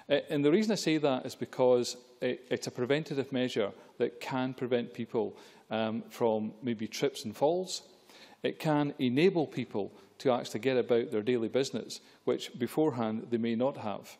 Uh, and the reason I say that is because it, it's a preventative measure that can prevent people um, from maybe trips and falls. It can enable people to actually get about their daily business, which beforehand they may not have.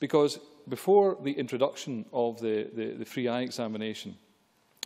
Because before the introduction of the, the, the free eye examination,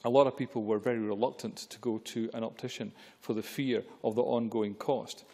a lot of people were very reluctant to go to an optician for the fear of the ongoing cost.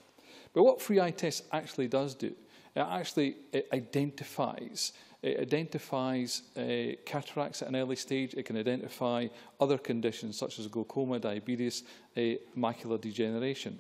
But what free eye test actually does do, it actually it identifies it identifies uh, cataracts at an early stage. It can identify other conditions such as glaucoma, diabetes, uh, macular degeneration.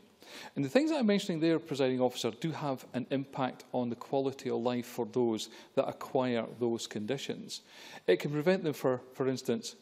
And the things that I'm mentioning there, presiding officer, do have an impact on the quality of life for those that acquire those conditions. It can prevent them, for, for instance,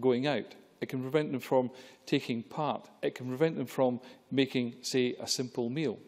going out. It can prevent them from taking part. It can prevent them from making, say, a simple meal.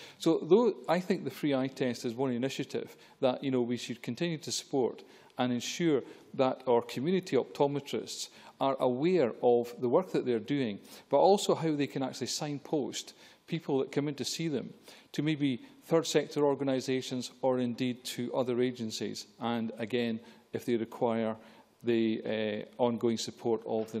So though I think the free eye test is one initiative that you know, we should continue to support and ensure that our community optometrists are aware of the work that they're doing, but also how they can actually signpost people that come in to see them to maybe third sector organisations or indeed to other agencies. And again, if they require the uh, ongoing support of the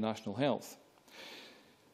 National Health.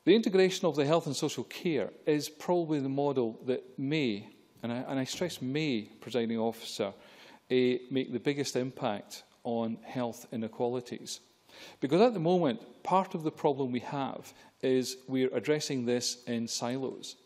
The integration of the health and social care is probably the model that may, and I, and I stress may, presiding officer, uh, make the biggest impact on health inequalities. Because at the moment, part of the problem we have is we're addressing this in silos.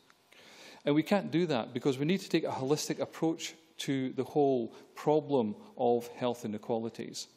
And we can't do that because we need to take a holistic approach to the whole problem of health inequalities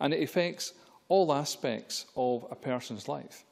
and it affects all aspects of a person's life.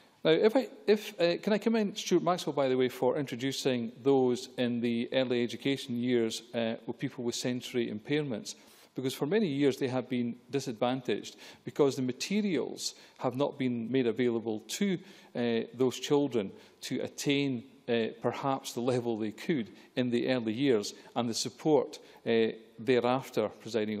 Now, if I, if, uh, can I commend Stewart Maxwell, by the way, for introducing those in the early education years uh, with people with sensory impairments, because for many years they have been disadvantaged because the materials have not been made available to uh, those children to attain uh, perhaps the level they could in the early years and the support uh, thereafter, presiding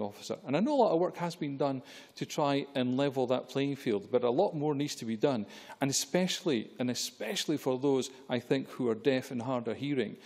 officer. And I know a lot of work has been done to try and level that playing field, but a lot more needs to be done, and especially, and especially for those, I think, who are deaf and hard of hearing,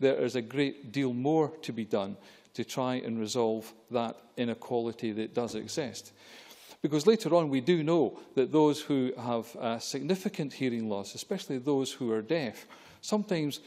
there is a great deal more to be done to try and resolve that inequality that does exist. Because later on, we do know that those who have uh, significant hearing loss, especially those who are deaf, sometimes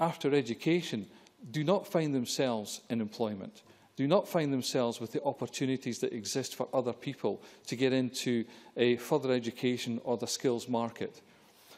after education do not find themselves in employment, do not find themselves with the opportunities that exist for other people to get into a further education or the skills market.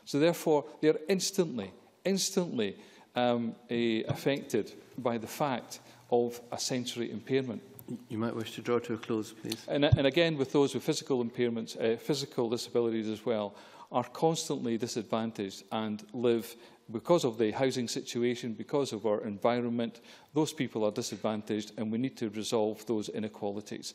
So therefore, they are instantly, instantly um, a, affected by the fact of a sensory impairment. You might wish to draw to a close, please. And, and again, with those with physical impairments, uh, physical disabilities as well, are constantly disadvantaged and live because of the housing situation, because of our environment, those people are disadvantaged and we need to resolve those inequalities.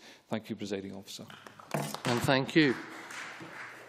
Thank you, Presiding Officer. And thank you.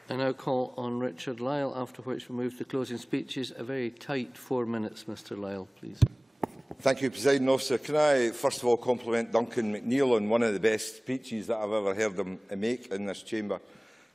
I now call on Richard Lyle, after which we move to closing speeches. A very tight four minutes, Mr Lyle, please. Thank you, President Officer. Can I first of all compliment Duncan McNeil on one of the best speeches that I've ever heard him make in this chamber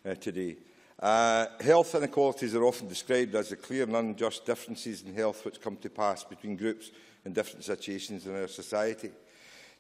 uh, today. Uh, health inequalities are often described as the clear and unjust differences in health which come to pass between groups in different situations in our society.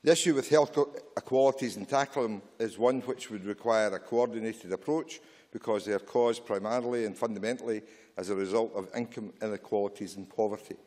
The issue with health inequalities and tackling them is one which would require a coordinated approach because they are caused primarily and fundamentally as a result of income inequalities and poverty.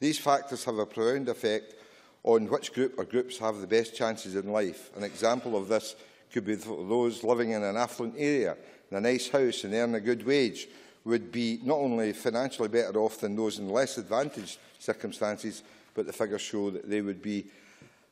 These factors have a profound effect on which group or groups have the best chances in life. An example of this could be those living in an affluent area, in a nice house and earn a good wage, would be not only financially better off than those in less advantaged circumstances, but the figures show that they would be,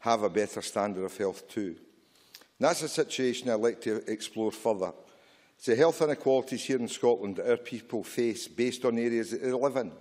have a better standard of health too. And that's a situation I'd like to explore further. It's the health inequalities here in Scotland that our people face based on areas that they live in.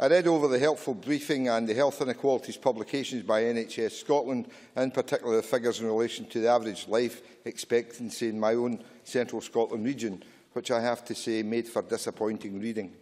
I read over the helpful briefing and the health inequalities publications by NHS Scotland, in particular the figures in relation to the average life expectancy in my own central Scotland region, which I have to say made for disappointing reading.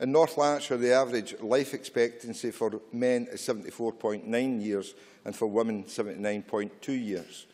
In North Lanarkshire, the average life expectancy for men is 74.9 years and for women 79.2 years.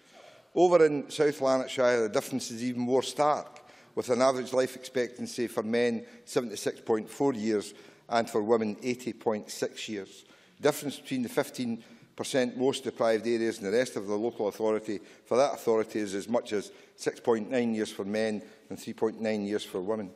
Over in South Lanarkshire, the difference is even more stark, with an average life expectancy for men 76.4 years and for women 80.6 years. The difference between the 15% most deprived areas and the rest of the local authority for that authority is as much as 6.9 years for men and 3.9 years for women.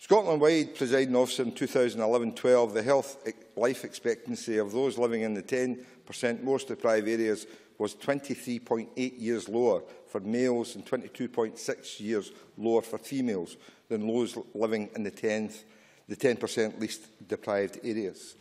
Scotland-wide, presiding officer in 2011-12, the health life expectancy of those living in the 10% most deprived areas was 23.8 years lower for males and 22.6 years lower for females than those living in the 10th the 10% least deprived areas.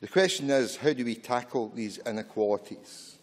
The question is, how do we tackle these inequalities?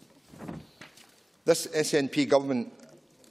This SNP government,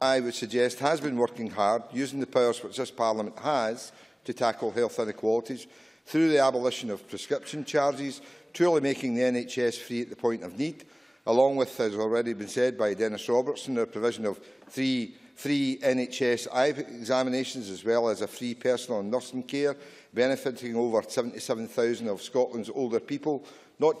I would suggest, has been working hard, using the powers which this Parliament has to tackle health inequalities through the abolition of prescription charges, truly making the NHS free at the point of need, along with, as already been said by Dennis Robertson, the provision of three free NHS eye examinations as well as a free personal and nursing care benefiting over 77,000 of Scotland's older people, not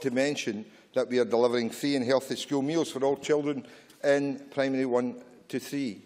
to mention that we are delivering free and healthy school meals for all children in primary 1 to 3.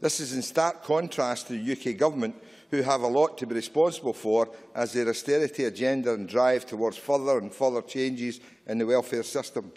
This is in stark contrast to the UK Government, who have a lot to be responsible for as their austerity agenda and drive towards further and further changes in the welfare system.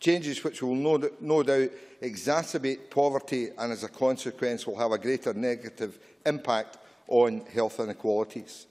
Changes which will no, no doubt exacerbate poverty and as a consequence will have a greater negative impact on health inequalities.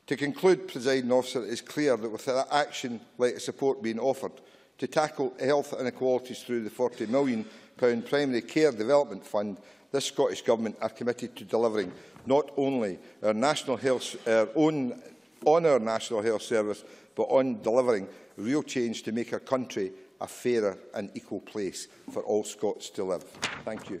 To conclude, Presiding Officer, it is clear that with action like the support being offered to tackle health inequalities through the £40 million Primary Care Development Fund, this Scottish Government are committed to delivering not only our, national health, our own, on our National Health Service, but on delivering real change to make our country a fairer and equal place for all Scots to live. Thank you.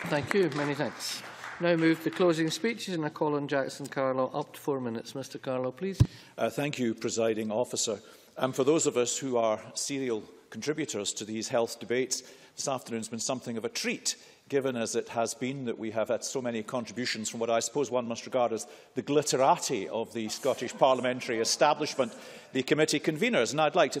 Thank you. Many thanks now move to closing speeches and I call on Jackson Carlo up to four minutes. Mr Carlo, please. Uh, thank you, presiding officer. And for those of us who are serial contributors to these health debates, this afternoon's been something of a treat given as it has been that we have had so many contributions from what I suppose one must regard as the glitterati of the Scottish parliamentary establishment, the committee conveners. And I'd like to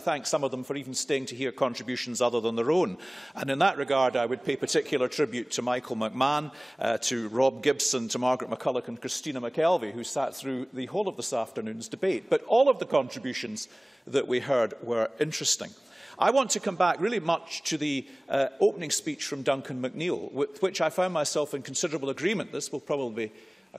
thank some of them for even staying to hear contributions other than their own. And in that regard, I would pay particular tribute to Michael McMahon, uh, to Rob Gibson, to Margaret McCulloch and Christina McKelvie, who sat through the whole of this afternoon's debate. But all of the contributions that we heard were interesting. I want to come back really much to the uh, opening speech from Duncan McNeil, with which I found myself in considerable agreement. This will probably be a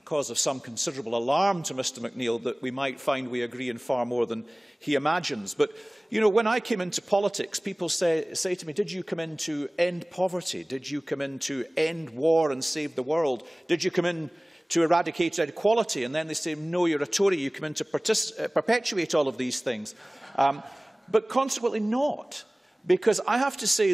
cause of some considerable alarm to Mr McNeil that we might find we agree in far more than he imagines. But, you know, when I came into politics, people say, say to me, did you come in to end poverty? Did you come in to end war and save the world? Did you come in to eradicate inequality? And then they say, no, you're a Tory, you come in to uh, perpetuate all of these things. Um, but consequently not, because I have to say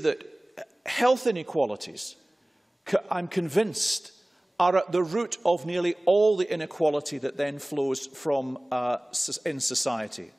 that health inequalities, I'm convinced, are at the root of nearly all the inequality that then flows from uh, in society.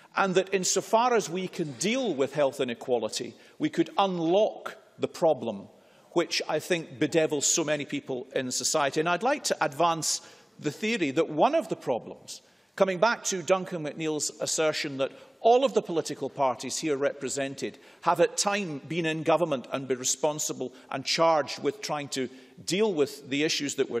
And that insofar as we can deal with health inequality, we could unlock the problem which I think bedevils so many people in society. And I'd like to advance the theory that one of the problems, coming back to Duncan McNeil's assertion that all of the political parties here represented have at time been in government and been responsible and charged with trying to deal with the issues that we're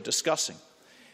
discussing,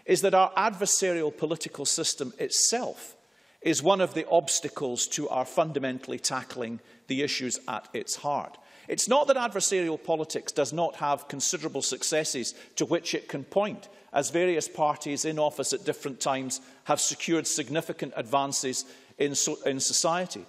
is that our adversarial political system itself is one of the obstacles to our fundamentally tackling the issues at its heart. It's not that adversarial politics does not have considerable successes to which it can point, as various parties in office at different times have secured significant advances in, so, in society.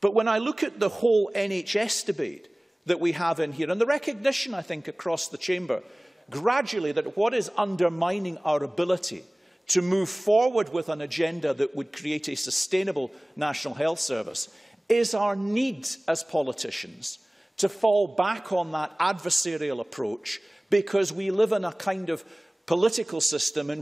But when I look at the whole NHS debate that we have in here, and the recognition, I think, across the chamber, gradually that what is undermining our ability to move forward with an agenda that would create a sustainable national health service is our need as politicians to fall back on that adversarial approach because we live in a kind of political system in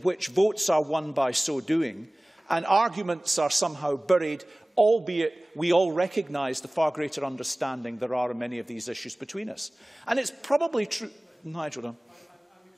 which votes are won by so doing and arguments are somehow buried, albeit we all recognise the far greater understanding there are in many of these issues between us. And it's probably true... Nigel,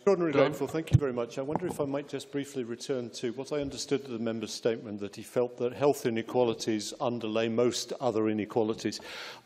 Extraordinarily grateful. Thank you very much. I wonder if I might just briefly return to what I understood of the member's statement, that he felt that health inequalities underlay most other inequalities.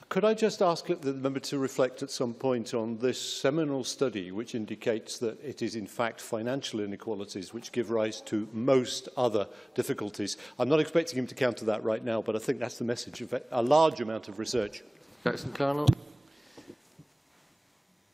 Could I just ask the member to reflect at some point on this seminal study which indicates that it is in fact financial inequalities which give rise to most other difficulties? I'm not expecting him to counter that right now, but I think that's the message of a large amount of research. Jackson Carlaw.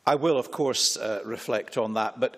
I will, of course, uh, reflect on that. But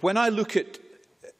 when I look at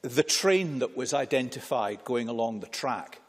the train that was identified going along the track,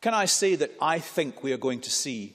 can I say that I think we are going to see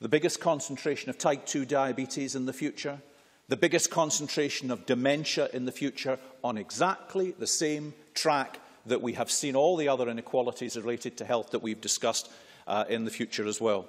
the biggest concentration of type 2 diabetes in the future, the biggest concentration of dementia in the future on exactly the same track that we have seen all the other inequalities related to health that we've discussed uh, in the future as well.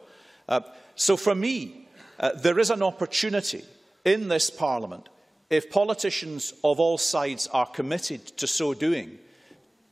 Uh, so for me, uh, there is an opportunity in this Parliament, if politicians of all sides are committed to so doing,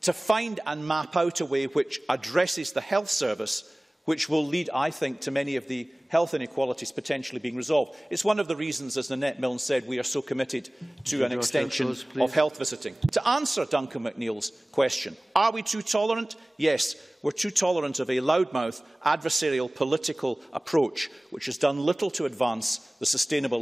to find and map out a way which addresses the health service, which will lead, I think, to many of the health inequalities potentially being resolved. It's one of the reasons, as Nanette Milne said, we are so committed to an extension close, of health visiting. To answer Duncan McNeil's question, are we too tolerant? Yes, we're too tolerant of a loudmouth, adversarial political approach which has done little to advance the sustainable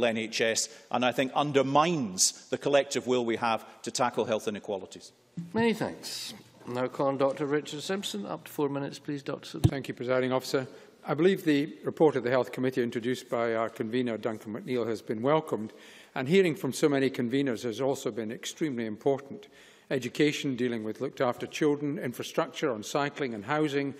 NHS and I think undermines the collective will we have to tackle health inequalities. Many thanks. Now call on Dr Richard Simpson. Up to four minutes, please, Dr Simpson. Thank you, Presiding Officer. I believe the report of the Health Committee introduced by our convener, Duncan McNeil, has been welcomed, and hearing from so many conveners has also been extremely important. Education, dealing with looked after children, infrastructure on cycling and housing,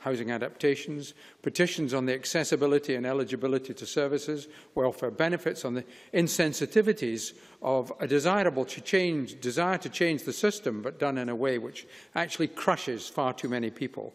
housing adaptations, petitions on the accessibility and eligibility to services, welfare benefits, on the insensitivities of a desirable to change, desire to change the system, but done in a way which actually crushes far too many people.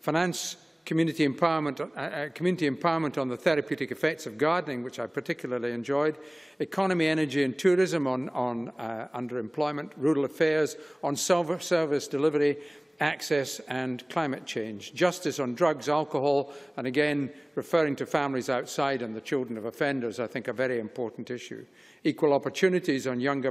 Finance community empowerment, uh, uh, community empowerment on the therapeutic effects of gardening, which I particularly enjoyed, economy, energy and tourism on, on uh, underemployment, rural affairs, on service delivery, access and climate change, justice on drugs, alcohol, and again, referring to families outside and the children of offenders, I think a very important issue. Equal opportunities on younger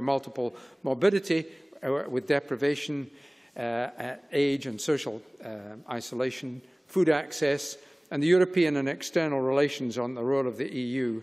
multiple morbidity uh, with deprivation, uh, uh age and social uh, isolation, food access, and the European and external relations on the role of the EU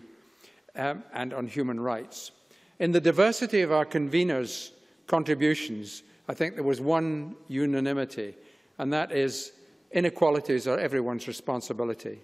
um, and on human rights. In the diversity of our conveners' contributions, I think there was one unanimity, and that is inequalities are everyone's responsibility.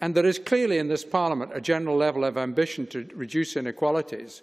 And there is clearly in this Parliament a general level of ambition to reduce inequalities,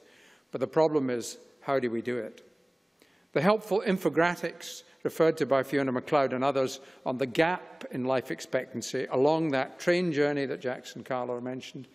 but the problem is, how do we do it? The helpful infographics referred to by Fiona McLeod and others on the gap in life expectancy along that train journey that Jackson Carlaw mentioned,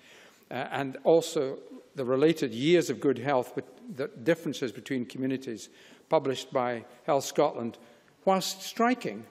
uh, and also the related years of good health, but the differences between communities, published by Health Scotland, whilst striking,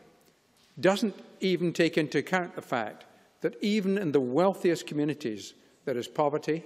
doesn't even take into account the fact that even in the wealthiest communities there is poverty,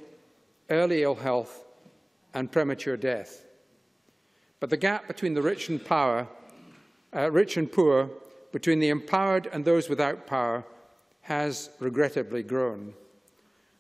early ill health and premature death. But the gap between the rich and power, uh, rich and poor, between the empowered and those without power, has regrettably grown.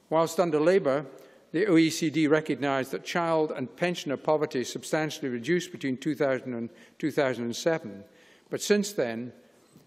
Whilst under Labour, the OECD recognised that child and pensioner poverty substantially reduced between 2000 and 2007. But since then,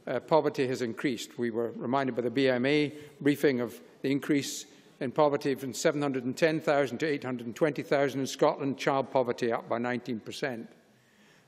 uh, poverty has increased. We were reminded by the BMA briefing of the increase in poverty from 710,000 to 820,000 in Scotland, child poverty up by 19%.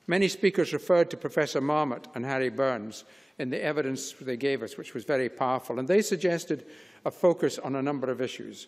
Many speakers referred to Professor Marmot and Harry Burns in the evidence they gave us, which was very powerful, and they suggested a focus on a number of issues.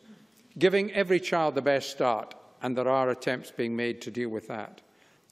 Giving every child the best start, and there are attempts being made to deal with that.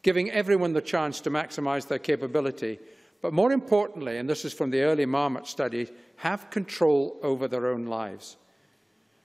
Giving everyone the chance to maximise their capability but more importantly, and this is from the early Marmot study, have control over their own lives.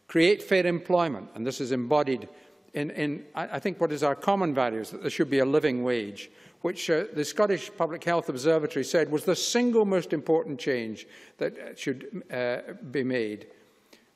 Create fair employment, and this is embodied in, in I think, what is our common values, that there should be a living wage, which uh, the Scottish Public Health Observatory said was the single most important change that should uh, be made.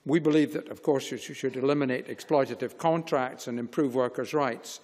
We believe that, of course, you should eliminate exploitative contracts and improve workers' rights.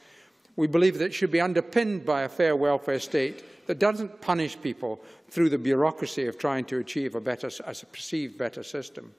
We believe that it should be underpinned by a fair welfare state that doesn't punish people through the bureaucracy of trying to achieve a, better, a perceived better system.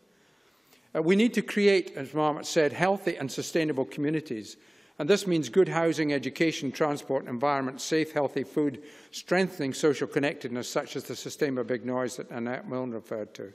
Uh, we need to create, as Marmot said, healthy and sustainable communities. And this means good housing, education, transport, environment, safe, healthy food, strengthening social connectedness, such as the Sustainable Big Noise that Nanette Milne referred to.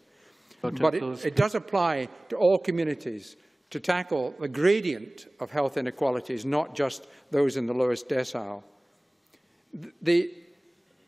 But it, it does apply to all communities to tackle the gradient of health inequalities, not just those in the lowest decile. The,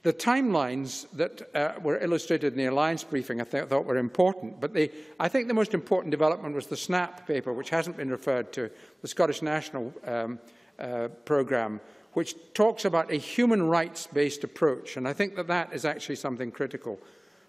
the timelines that uh, were illustrated in the Alliance briefing I th thought were important, but the, I think the most important development was the SNAP paper, which hasn't been referred to, the Scottish National um, uh, Programme, which talks about a human rights-based approach, and I think that that is actually something critical.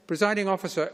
Presiding officer,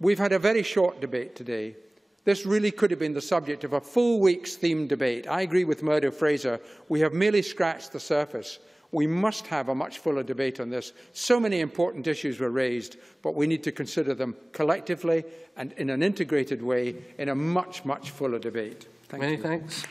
we've had a very short debate today. This really could have been the subject of a full week's themed debate. I agree with Murdo Fraser. We have merely scratched the surface. We must have a much fuller debate on this. So many important issues were raised, but we need to consider them collectively and in an integrated way in a much, much fuller debate. Thank Many you. thanks.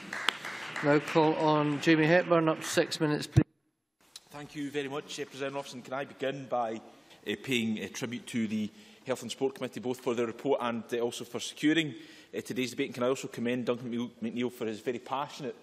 Now call on Jamie Hepburn, up to six minutes, please. Thank you very much, uh, President Officer. Can I begin by uh, paying uh, tribute to the Health and Sport Committee, both for their report and uh, also for securing uh, today's debate. And can I also commend Duncan McNeil for his very passionate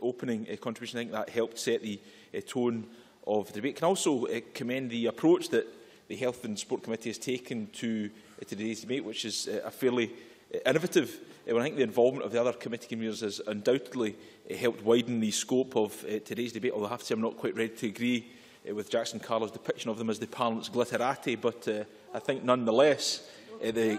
opening uh, contribution. I think that helped set the uh, tone of the debate. Can also uh, commend the approach that the Health and Sport Committee has taken to uh, today's debate, which is uh, a fairly uh, innovative. Uh, I think the involvement of the other committee conveners has undoubtedly uh, helped widen the scope of uh, today's debate, although I have to say I'm not quite ready to agree uh, with Jackson Carlaw's depiction of them as the Parliament's glitterati, but uh, I think nonetheless uh, the,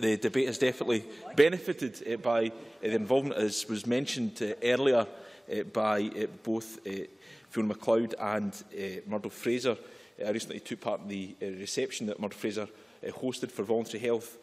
the debate has definitely benefited uh, by uh, the involvement, as was mentioned uh, earlier, uh, by uh, both uh, Fiona MacLeod and uh, Murdo Fraser. Uh, I recently took part in the uh, reception that Murdo Fraser uh, hosted for Voluntary Health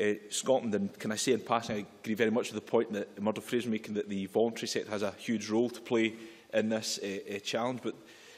uh, Scotland. And can I say in passing, I agree very much with the point that Murdo Fraser making that the voluntary sector has a huge role to play in this uh, uh, challenge. But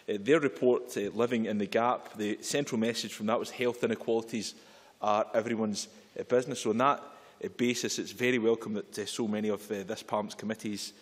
uh, their report, uh, Living in the Gap, the central message from that was health inequalities are everyone's uh, business. So on that uh, basis, it's very welcome that uh, so many of uh, this Parliament's committees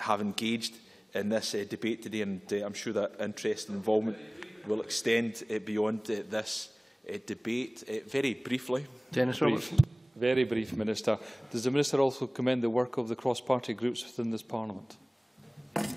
have engaged in this uh, debate today, and uh, I'm sure that interest and involvement will extend uh, beyond uh, this uh, debate. Uh, very briefly. Dennis Roberts. Very brief, Minister. Does the Minister also commend the work of the cross-party groups within this Parliament?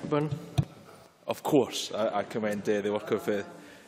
Burn. Of course, I, I commend uh, the work of uh, uh,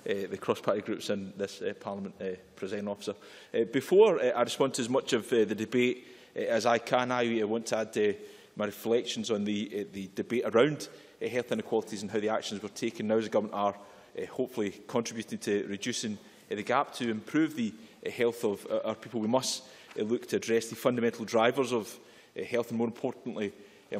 the cross-party groups in this uh, Parliament, uh, President Officer. Uh, before uh, I respond to as much of uh, the debate uh, as I can, I uh, want to add uh, my reflections on the, uh, the debate around uh, health inequalities and how the actions were taken now as a government are uh, hopefully contributing to reducing uh, the gap to improve the uh, health of uh, our people. We must uh, look to address the fundamental drivers of uh, health and, more importantly, uh,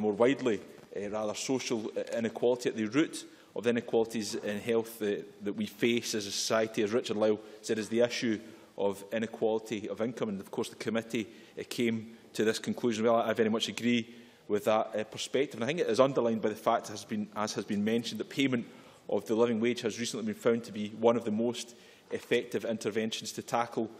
more widely, uh, rather social inequality at the root of the inequalities in health uh, that we face as a society, as Richard Lyle said, is the issue of inequality of income. And of course, the committee uh, came to this conclusion. Well, I very much agree with that uh, perspective. And I think it is underlined by the fact, has been, as has been mentioned, that payment of the living wage has recently been found to be one of the most effective interventions to tackle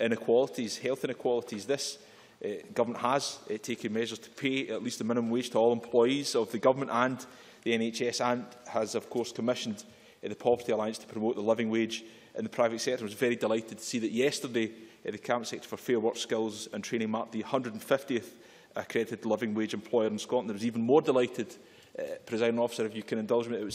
inequalities, health inequalities. This uh, government has uh, taken measures to pay at least the minimum wage to all employees of the government and the NHS and has, of course, commissioned uh, the Poverty Alliance to promote the living wage in the private sector. I was very delighted to see that yesterday uh, the Cabinet Secretary for Fair Work Skills and Training marked the 150th accredited living wage employer in Scotland. I was even more delighted, uh, Presiding Officer, if you can indulge me, it was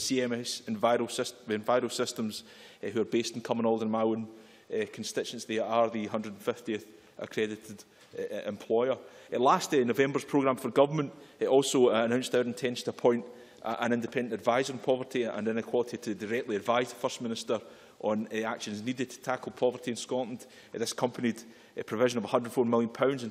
CMS Enviro, Syst Enviro Systems, uh, who are based in Cumbernauld and my own uh, constituents. They are the 150th accredited uh, employer. Uh, last uh, November's programme for government it also uh, announced our intention to appoint uh, an independent advisor on poverty and inequality to directly advise the First Minister on uh, actions needed to tackle poverty in Scotland. Uh, this accompanied a provision of £104 million in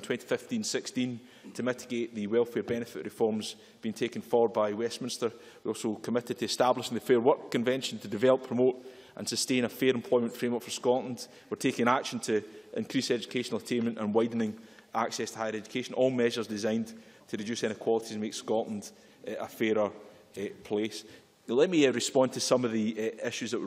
2015-16 to mitigate the welfare benefit reforms being taken forward by Westminster. We are also committed to establishing the Fair Work Convention to develop, promote and sustain a fair employment framework for Scotland. We're taking action to increase educational attainment and widening access to higher education, all measures designed to reduce inequalities and make Scotland uh, a fairer uh, place. Let me uh, respond to some of the uh, issues that were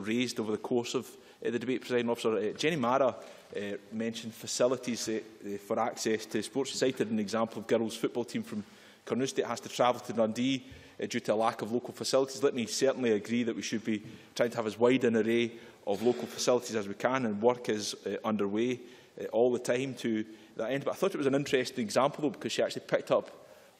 raised over the course of uh, the debate, President Officer. Uh, Jenny Marra uh, mentioned facilities uh, uh, for access to sports. Cited an example of girls' football team from Carnoustie has to travel to Dundee uh, due to a lack of local facilities. Let me certainly agree that we should be trying to have as wide an array of local facilities as we can, and work is uh, underway uh, all the time to that end. But I thought it was an interesting example, though, because she actually picked up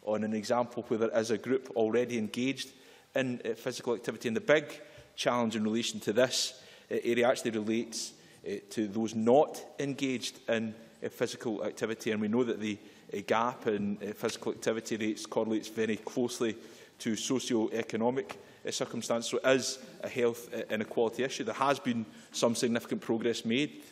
on an example where there is a group already engaged in uh, physical activity. And the big challenge in relation to this uh, area actually relates Eh, to those not engaged in uh, physical activity. And we know that the uh, gap in physical activity rates correlates very closely to socio-economic circumstances. So it is a health inequality issue. There has been some significant progress made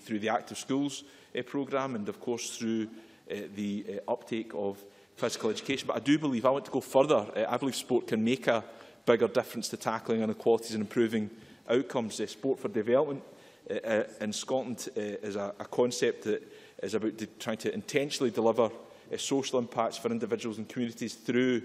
through the Active Schools programme and, of course, through the uptake of physical education. But I do believe, I want to go further, I believe sport can make a bigger difference to tackling inequalities and improving outcomes. Sport for development uh, in Scotland uh, is a, a concept that is about to, trying to intentionally deliver uh, social impacts for individuals and communities through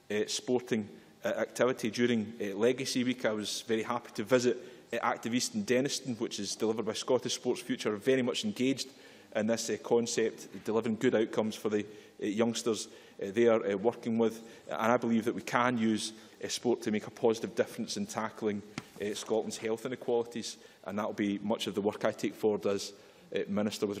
uh, sporting uh, activity. During uh, Legacy Week, I was very happy to visit uh, Active East in Deniston, which is delivered by Scottish Sports Future, very much engaged in this uh, concept, delivering good outcomes for the uh, youngsters uh, they are uh, working with. And I believe that we can use uh, sport to make a positive difference in tackling uh, Scotland's health inequalities. And that will be much of the work I take forward as uh, Minister with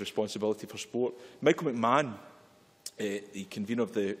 responsibility for sport. Michael McMahon, uh, the convener of the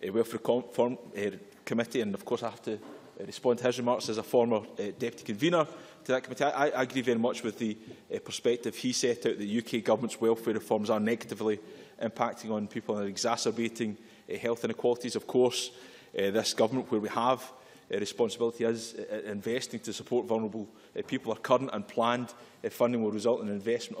uh, Welfare Reform uh, Committee, and of course I have to uh, respond to his remarks as a former uh, deputy convener, to that committee. I, I agree very much with the uh, perspective he set out that the UK government's welfare reforms are negatively impacting on people and are exacerbating uh, health inequalities. Of course, uh, this government, where we have uh, responsibility is uh, uh investing to support vulnerable uh, people. Our current and planned uh, funding will result in an investment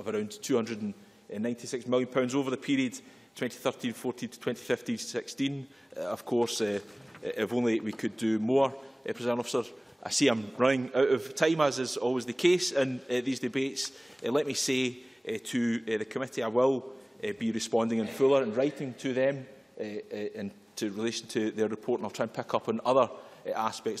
of around £296 million pounds over the period 2013-14 to 2015-16. Uh, of course, uh, uh, if only we could do more, uh, President Officer, I see I'm running out of time, as is always the case in uh, these debates. Uh, let me say uh, to uh, the committee, I will uh, be responding in fuller and writing to them uh, uh, in to relation to their report, and I'll try and pick up on other uh, aspects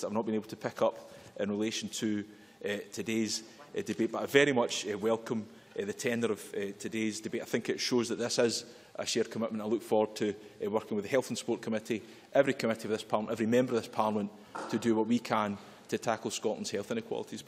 that I've not been able to pick up in relation to uh, today's uh, debate. But I very much uh, welcome uh, the tenor of uh, today's debate. I think it shows that this is a shared commitment. I look forward to uh, working with the Health and Sport Committee, every committee of this Parliament, every member of this Parliament, to do what we can to tackle Scotland's health inequalities.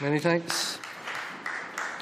Many thanks.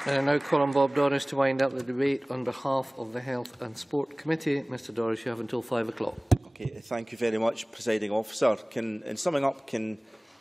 And I now call on Bob Doris to wind up the debate on behalf of the Health and Sport Committee. Mr Doris, you have until five o'clock. Okay, thank you very much, Presiding Officer. Can, in summing up, can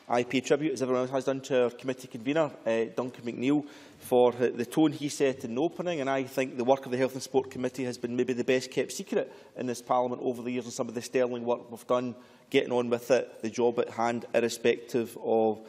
I pay tribute, as everyone else has done, to our committee convener, uh, Duncan McNeil, for the tone he set in the opening, and I think the work of the Health and Sport Committee has been maybe the best kept secret in this Parliament over the years, and some of the sterling work we've done, getting on with it, the job at hand, irrespective of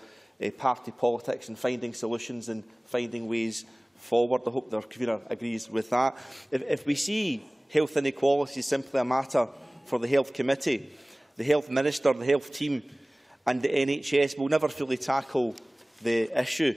uh, party politics and finding solutions and finding ways forward. I hope the convener agrees with that. If, if we see health inequality is simply a matter for the Health Committee. The Health Minister, the Health Team and the NHS will never fully tackle the issue.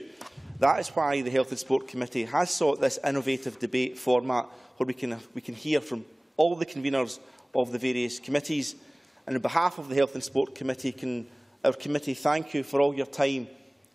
That is why the Health and Sport Committee has sought this innovative debate format where we can, we can hear from all the conveners of the various committees. And on behalf of the Health and Sport Committee, can our committee thank you for all your time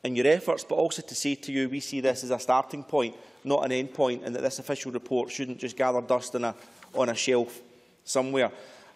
and your efforts, but also to say to you we see this as a starting point, not an end point, and that this official report shouldn't just gather dust on a, on a shelf somewhere.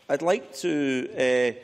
I'd like to uh,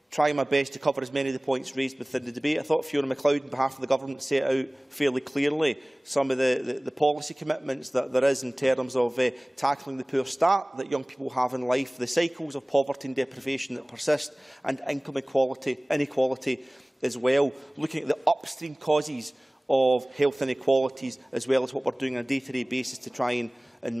trying my best to cover as many of the points raised within the debate. I thought Fiona MacLeod, on behalf of the Government, set out fairly clearly some of the, the, the policy commitments that there is in terms of uh, tackling the poor start that young people have in life, the cycles of poverty and deprivation that persist, and income equality, inequality as well, looking at the upstream causes of health inequalities as well as what we're doing on a day-to-day -day basis to try and, and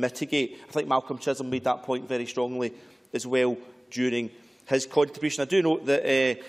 mitigate. I think Malcolm Chisholm made that point very strongly as well during his contribution. I do note that uh,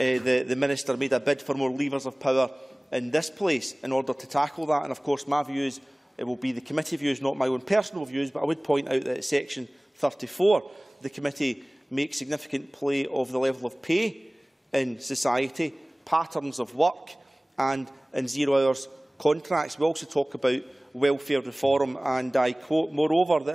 uh, the, the Minister made a bid for more levers of power in this place in order to tackle that. And of course, my views it will be the committee views, not my own personal views, but I would point out that section 34, the committee makes significant play of the level of pay in society, patterns of work and in zero hours contracts. We also talk about welfare reform and I quote, moreover, the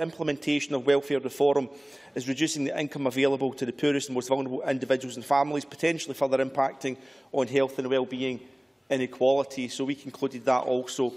implementation of welfare reform is reducing the income available to the poorest and most vulnerable individuals and families, potentially further impacting on health and well-being inequality. So we concluded that also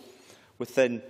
within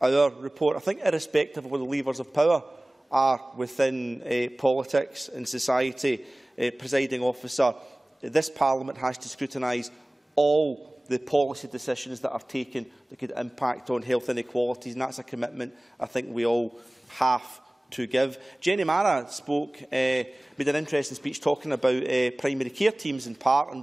our report. I think irrespective of what the levers of power are within uh, politics and society, uh, presiding officer, this Parliament has to scrutinise all the policy decisions that are taken that could impact on health inequalities. And that's a commitment I think we all have to give. Jenny Mara spoke, uh, made an interesting speech talking about uh, primary care teams in part in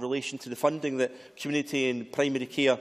relation to the funding that community and primary care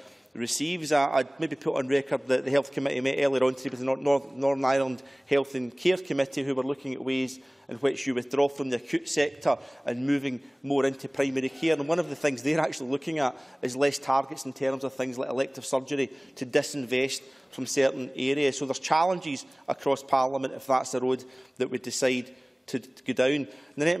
receives. I, I'd maybe put on record that the Health Committee met earlier on today with the North, Northern Ireland Health and Care Committee who were looking at ways in which you withdraw from the acute sector and moving more into primary care. And one of the things they're actually looking at is less targets in terms of things like elective surgery to disinvest from certain areas. So there's challenges across Parliament if that's the road that we decide to, go down. Nanette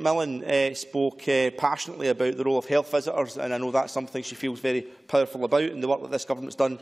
Milne uh, spoke uh, passionately about the role of health visitors, and I know that's something she feels very powerful about, and the work that this government's done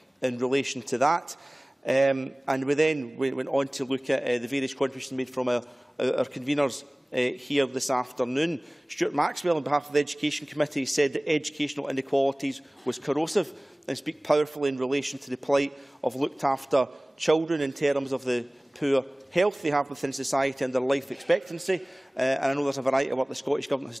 in relation to that. Um, and we then we went on to look at uh, the various contributions made from our, our conveners uh, here this afternoon. Stewart Maxwell, on behalf of the Education Committee, said that educational inequalities was corrosive and speak powerfully in relation to the plight of looked after children in terms of the poor health they have within society and their life expectancy. Uh, and I know there's a variety of what the Scottish Government has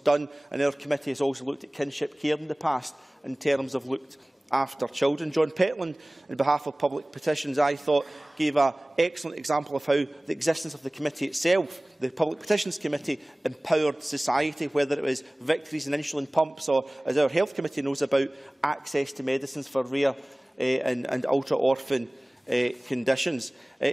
done, and our committee has also looked at kinship care in the past in terms of looked after children. John Pentland, on behalf of Public Petitions, I thought gave an excellent example of how the existence of the committee itself, the Public Petitions Committee, empowered society, whether it was victories in insulin pumps or, as our Health Committee knows about, access to medicines for rare uh, and, and ultra-orphan uh, conditions. Uh,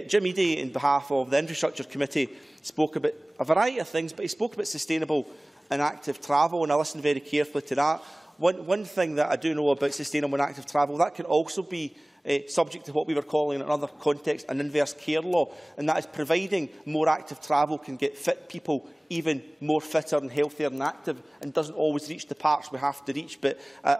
Jim Eadie, on behalf of the Infrastructure Committee, spoke about a variety of things, but he spoke about sustainable and active travel, and I listened very carefully to that. One, one thing that I do know about sustainable and active travel, that can also be uh, subject to what we were calling in another context an inverse care law, and that is providing more active travel can get fit people even more fitter and healthier and active and doesn't always reach the parts we have to reach. But uh,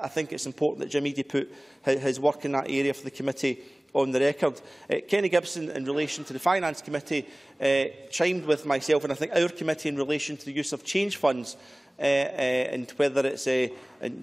I think it's important that Jim Eadie put his work in that area for the committee on the record. Uh, Kenny Gibson, in relation to the Finance Committee, uh, chimed with myself and I think our committee in relation to the use of change funds uh, uh, and whether it's uh,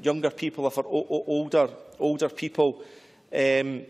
younger people or for older, older people. Um,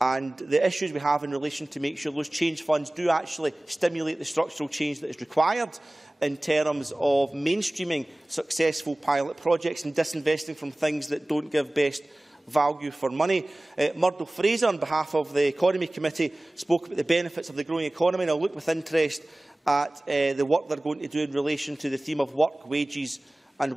and the issues we have in relation to make sure those change funds do actually stimulate the structural change that is required in terms of mainstreaming successful pilot projects and disinvesting from things that don't give best value for money. Uh, Murdo Fraser, on behalf of the Economy Committee, spoke about the benefits of the growing economy, and I'll look with interest at uh, the work they're going to do in relation to the theme of work, wages and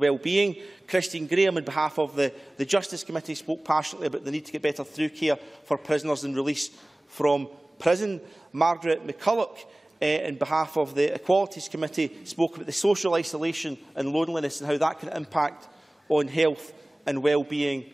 well-being. Christine Grahame, on behalf of the, the Justice Committee, spoke passionately about the need to get better through care for prisoners and release from prison. Margaret McCulloch, uh, on behalf of the Equalities Committee, spoke about the social isolation and loneliness and how that can impact on health and well-being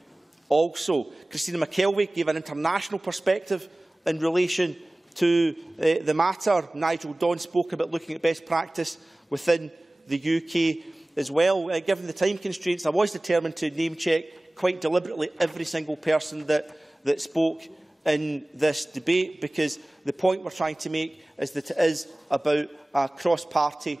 also. Christina McKelvie gave an international perspective in relation to uh, the matter. Nigel Don spoke about looking at best practice within the UK as well. Uh, given the time constraints, I was determined to name-check quite deliberately every single person that, that spoke in this debate, because the point we're trying to make is that it is about a cross-party,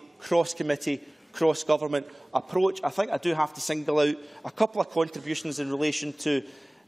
cross-committee, cross-government approach. I think I do have to single out a couple of contributions in relation to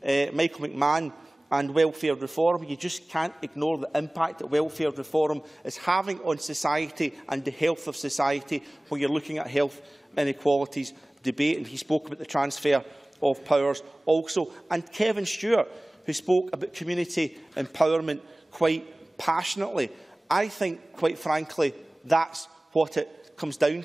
uh, Michael McMahon and welfare reform. You just can't ignore the impact that welfare reform is having on society and the health of society when you're looking at health inequalities debate. And he spoke about the transfer of powers also. And Kevin Stewart, who spoke about community empowerment quite passionately. I think, quite frankly, that's what it comes down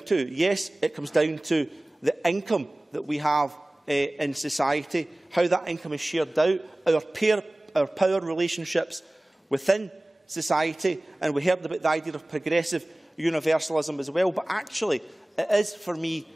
to. Yes, it comes down to the income that we have uh, in society, how that income is shared out, our, peer, our power relationships within society, and we heard about the idea of progressive universalism as well. But actually, it is, for me,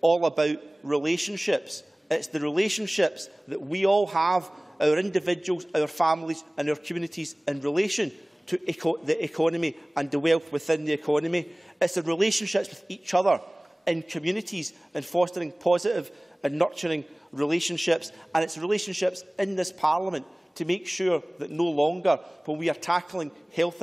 all about relationships. It's the relationships that we all have, our individuals, our families and our communities in relation to eco the economy and the wealth within the economy. It's the relationships with each other in communities and fostering positive and nurturing relationships. And it's relationships in this Parliament to make sure that no longer, when we are tackling health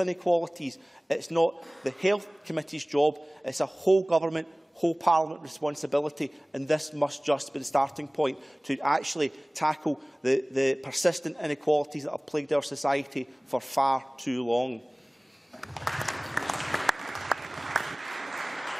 inequalities, it's not the Health Committee's job, it's a whole government, whole Parliament responsibility, and this must just be the starting point to actually tackle the, the persistent inequalities that have plagued our society for far too long.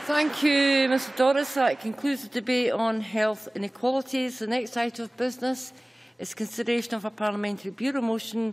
Thank you, Mr Doris. That concludes the debate on health inequalities. The next item of business is consideration of a parliamentary bureau motion.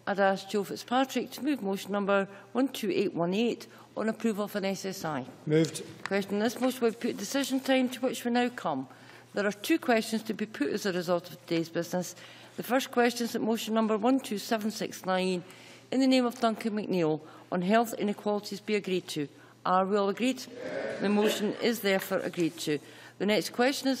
I'd ask Joe Fitzpatrick to move motion number 12818 on approval of an SSI. Moved. Question this motion will put decision time to which we now come. There are two questions to be put as a result of today's business. The first question is that motion number 12769 in the name of Duncan McNeil on health inequalities be agreed to. Are we all agreed? Yes. The motion is therefore agreed to. The next question is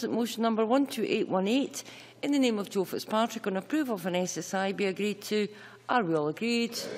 that motion number 12818 in the name of Joe Fitzpatrick on approval of an SSI be agreed to. Are we all agreed? Yes.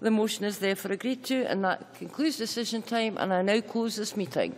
The motion is therefore agreed to and that concludes decision time and I now close this meeting.